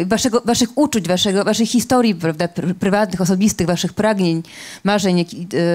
waszego, waszych uczuć, waszego, waszych historii prawda, pr- prywatnych, osobistych, waszych pragnień, marzeń. E,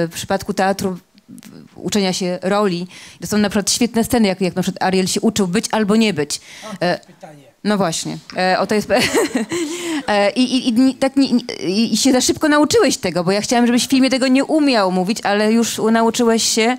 w przypadku teatru uczenia się roli. To są na przykład świetne sceny, jak, jak na przykład Ariel się uczył być albo nie być. E, no właśnie, e, o to jest... e, I, i, tak, nie- i, się za szybko nauczyłeś tego, bo ja chciałam, żebyś w filmie tego nie umiał mówić, ale już nauczyłeś się.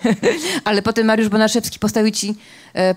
ale potem Mariusz Bonaszewski postawił ci e, e,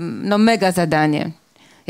no mega zadanie.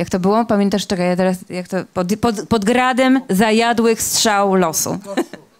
Jak to było? Pamiętasz? Czekaj, ja teraz, jak to, pod, pod, pod gradem zajadłych strzał losu.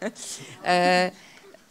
e,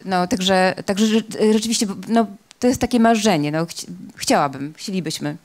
no, także, także rze- rzeczywiście, no, to jest takie marzenie. No, chci- chciałabym, chcielibyśmy.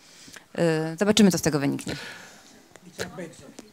E, zobaczymy, co z tego wyniknie.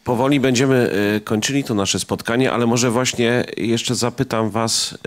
Powoli będziemy y, kończyli to nasze spotkanie, ale może właśnie jeszcze zapytam was,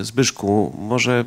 y, Zbyszku, może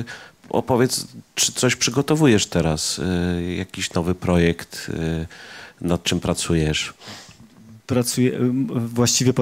y, opowiedz, czy coś przygotowujesz teraz, y, jakiś nowy projekt, y, nad czym pracujesz? Pracuję, właściwie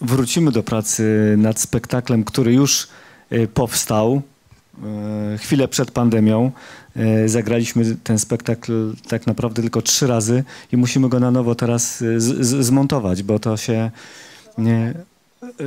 wrócimy do pracy nad spektaklem, który już e, powstał e, chwilę przed pandemią. E, Zagraliśmy ten spektakl tak naprawdę tylko trzy razy i musimy go na nowo teraz zmontować, bo to się nie,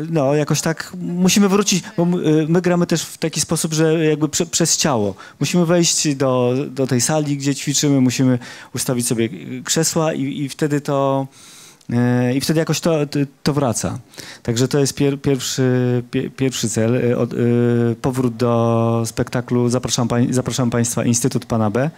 no, jakoś tak musimy wrócić, bo my, y, my gramy też w taki sposób, że jakby prze, przez ciało. Musimy wejść do, do tej sali, gdzie ćwiczymy, musimy ustawić sobie krzesła i, i wtedy to y, i wtedy jakoś to, to wraca. Także to jest pier, pierwszy, pie, pierwszy cel. Y, Od, powrót do spektaklu Zapraszam, zapraszam Państwa Instytut Pana B.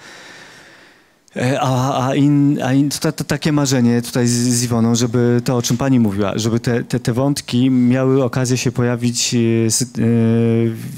E, A, a, in, a in, to, to takie marzenie tutaj z, z Iwoną, żeby to, o czym pani mówiła, żeby te, te, te wątki miały okazję się pojawić e, e,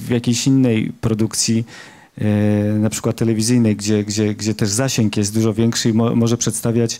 w jakiejś innej produkcji, na przykład telewizyjnej, gdzie, gdzie, gdzie też zasięg jest dużo większy i mo, może przedstawiać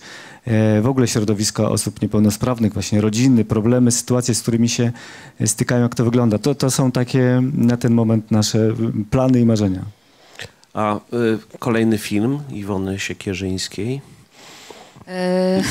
w ogóle środowisko osób niepełnosprawnych, właśnie rodziny, problemy, sytuacje, z którymi się stykają, jak to wygląda. To, to są takie na ten moment nasze plany i marzenia. A y, kolejny film Iwony Siekierzyńskiej. E,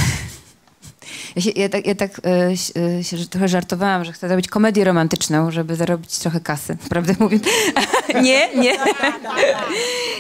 Ja, się, ja tak, ja tak e, się trochę żartowałam, że chcę zrobić komedię romantyczną, żeby zarobić trochę kasy, prawdę mówiąc. nie, nie.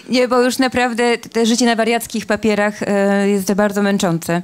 nie, bo już naprawdę te życie na wariackich papierach jest bardzo męczące.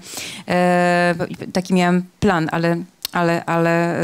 Taki miałam plan, ale, ale, ale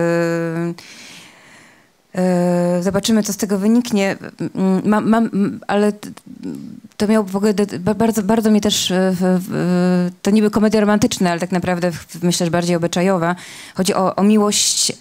zobaczymy, co z tego wyniknie. Mm, Mam, mam, ale to miał w ogóle bardzo, bardzo mnie też, e, to niby komedia romantyczna, ale tak naprawdę myślę, że bardziej obyczajowa. Chodzi o, o miłość,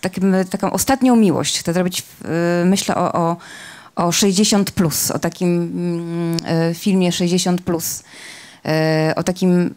takim, taką ostatnią miłość. Chcę zrobić, e, myślę o, o, o 60 plus, o takim mm, e, filmie 60 plus, o takim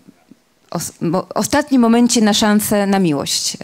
ostatnim momencie na szansę na miłość.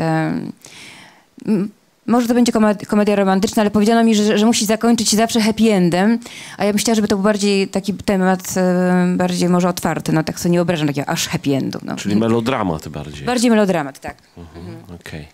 Może to będzie komedi- komedia romantyczna, ale powiedziano mi, że, że musi zakończyć się zawsze happy endem, a ja myślałam, żeby to był bardziej taki temat e, bardziej może otwarty, no tak sobie nie wyobrażam takiego aż happy endu. No. Czyli melodramat bardziej. Bardziej melodramat, tak. Mhm, Okej.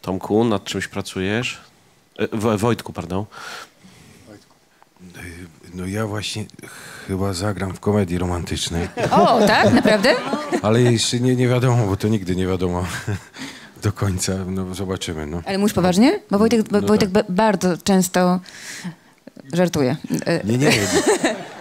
Tomku, nad czymś pracujesz? E, Wo- Wojtku, pardon. No ja właśnie chyba zagram w komedii romantycznej. O, tak? Naprawdę? Ale jeszcze nie, nie wiadomo, bo to nigdy nie wiadomo do końca. No zobaczymy. No. Ale mówisz poważnie? Bo Wojtek, bo No Wojtek ba- bardzo często żartuje. E, Nie, nie.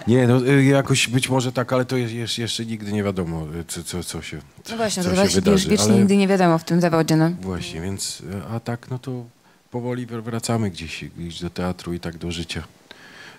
Nie, no y, jakoś być może tak, ale to jest, jeszcze, nigdy nie wiadomo, co, co, co się No właśnie, co to właśnie wydarzy. wiecznie ale- nigdy nie wiadomo w tym zawodzie, no. Właśnie, więc, a tak, no to powoli wr- wracamy gdzieś, gdzieś do teatru i tak do życia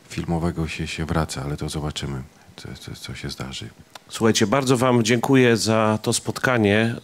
filmowego się, się wraca, ale to zobaczymy, co, co, co się zdarzy. Słuchajcie, bardzo Wam dziękuję za to spotkanie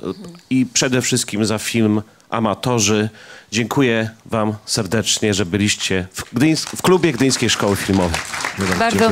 i przede wszystkim za film Amatorzy. Dziękuję Wam serdecznie, że byliście w, Gdyńsk- w klubie Gdyńskiej Szkoły Filmowej. Bardzo,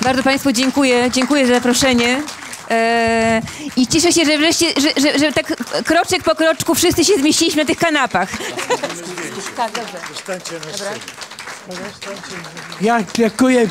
bardzo Państwu dziękuję. Dziękuję za zaproszenie. E, I cieszę się, że wreszcie, że, że, że tak kroczek po kroczku wszyscy się zmieściliśmy na tych kanapach. tak, dobrze. Dobra. Ja dziękuję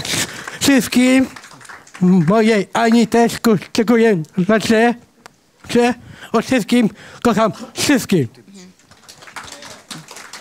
wszystkim. Mojej Ani też ku- dziękuję za że, że o wszystkim kocham wszystkim.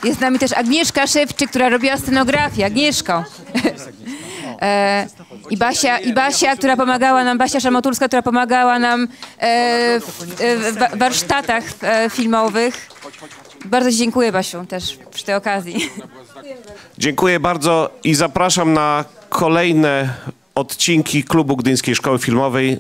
Jest z nami też Agnieszka Szewczyk, która robiła scenografię. Agnieszko. E, I Basia, I Basia, która pomagała nam, Basia Szamotulska, która pomagała nam e, w, e, w wa- warsztatach e, filmowych. Bardzo Ci dziękuję, Basiu, też przy tej okazji. Dziękuję bardzo i zapraszam na kolejne odcinki klubu Gdyńskiej Szkoły Filmowej.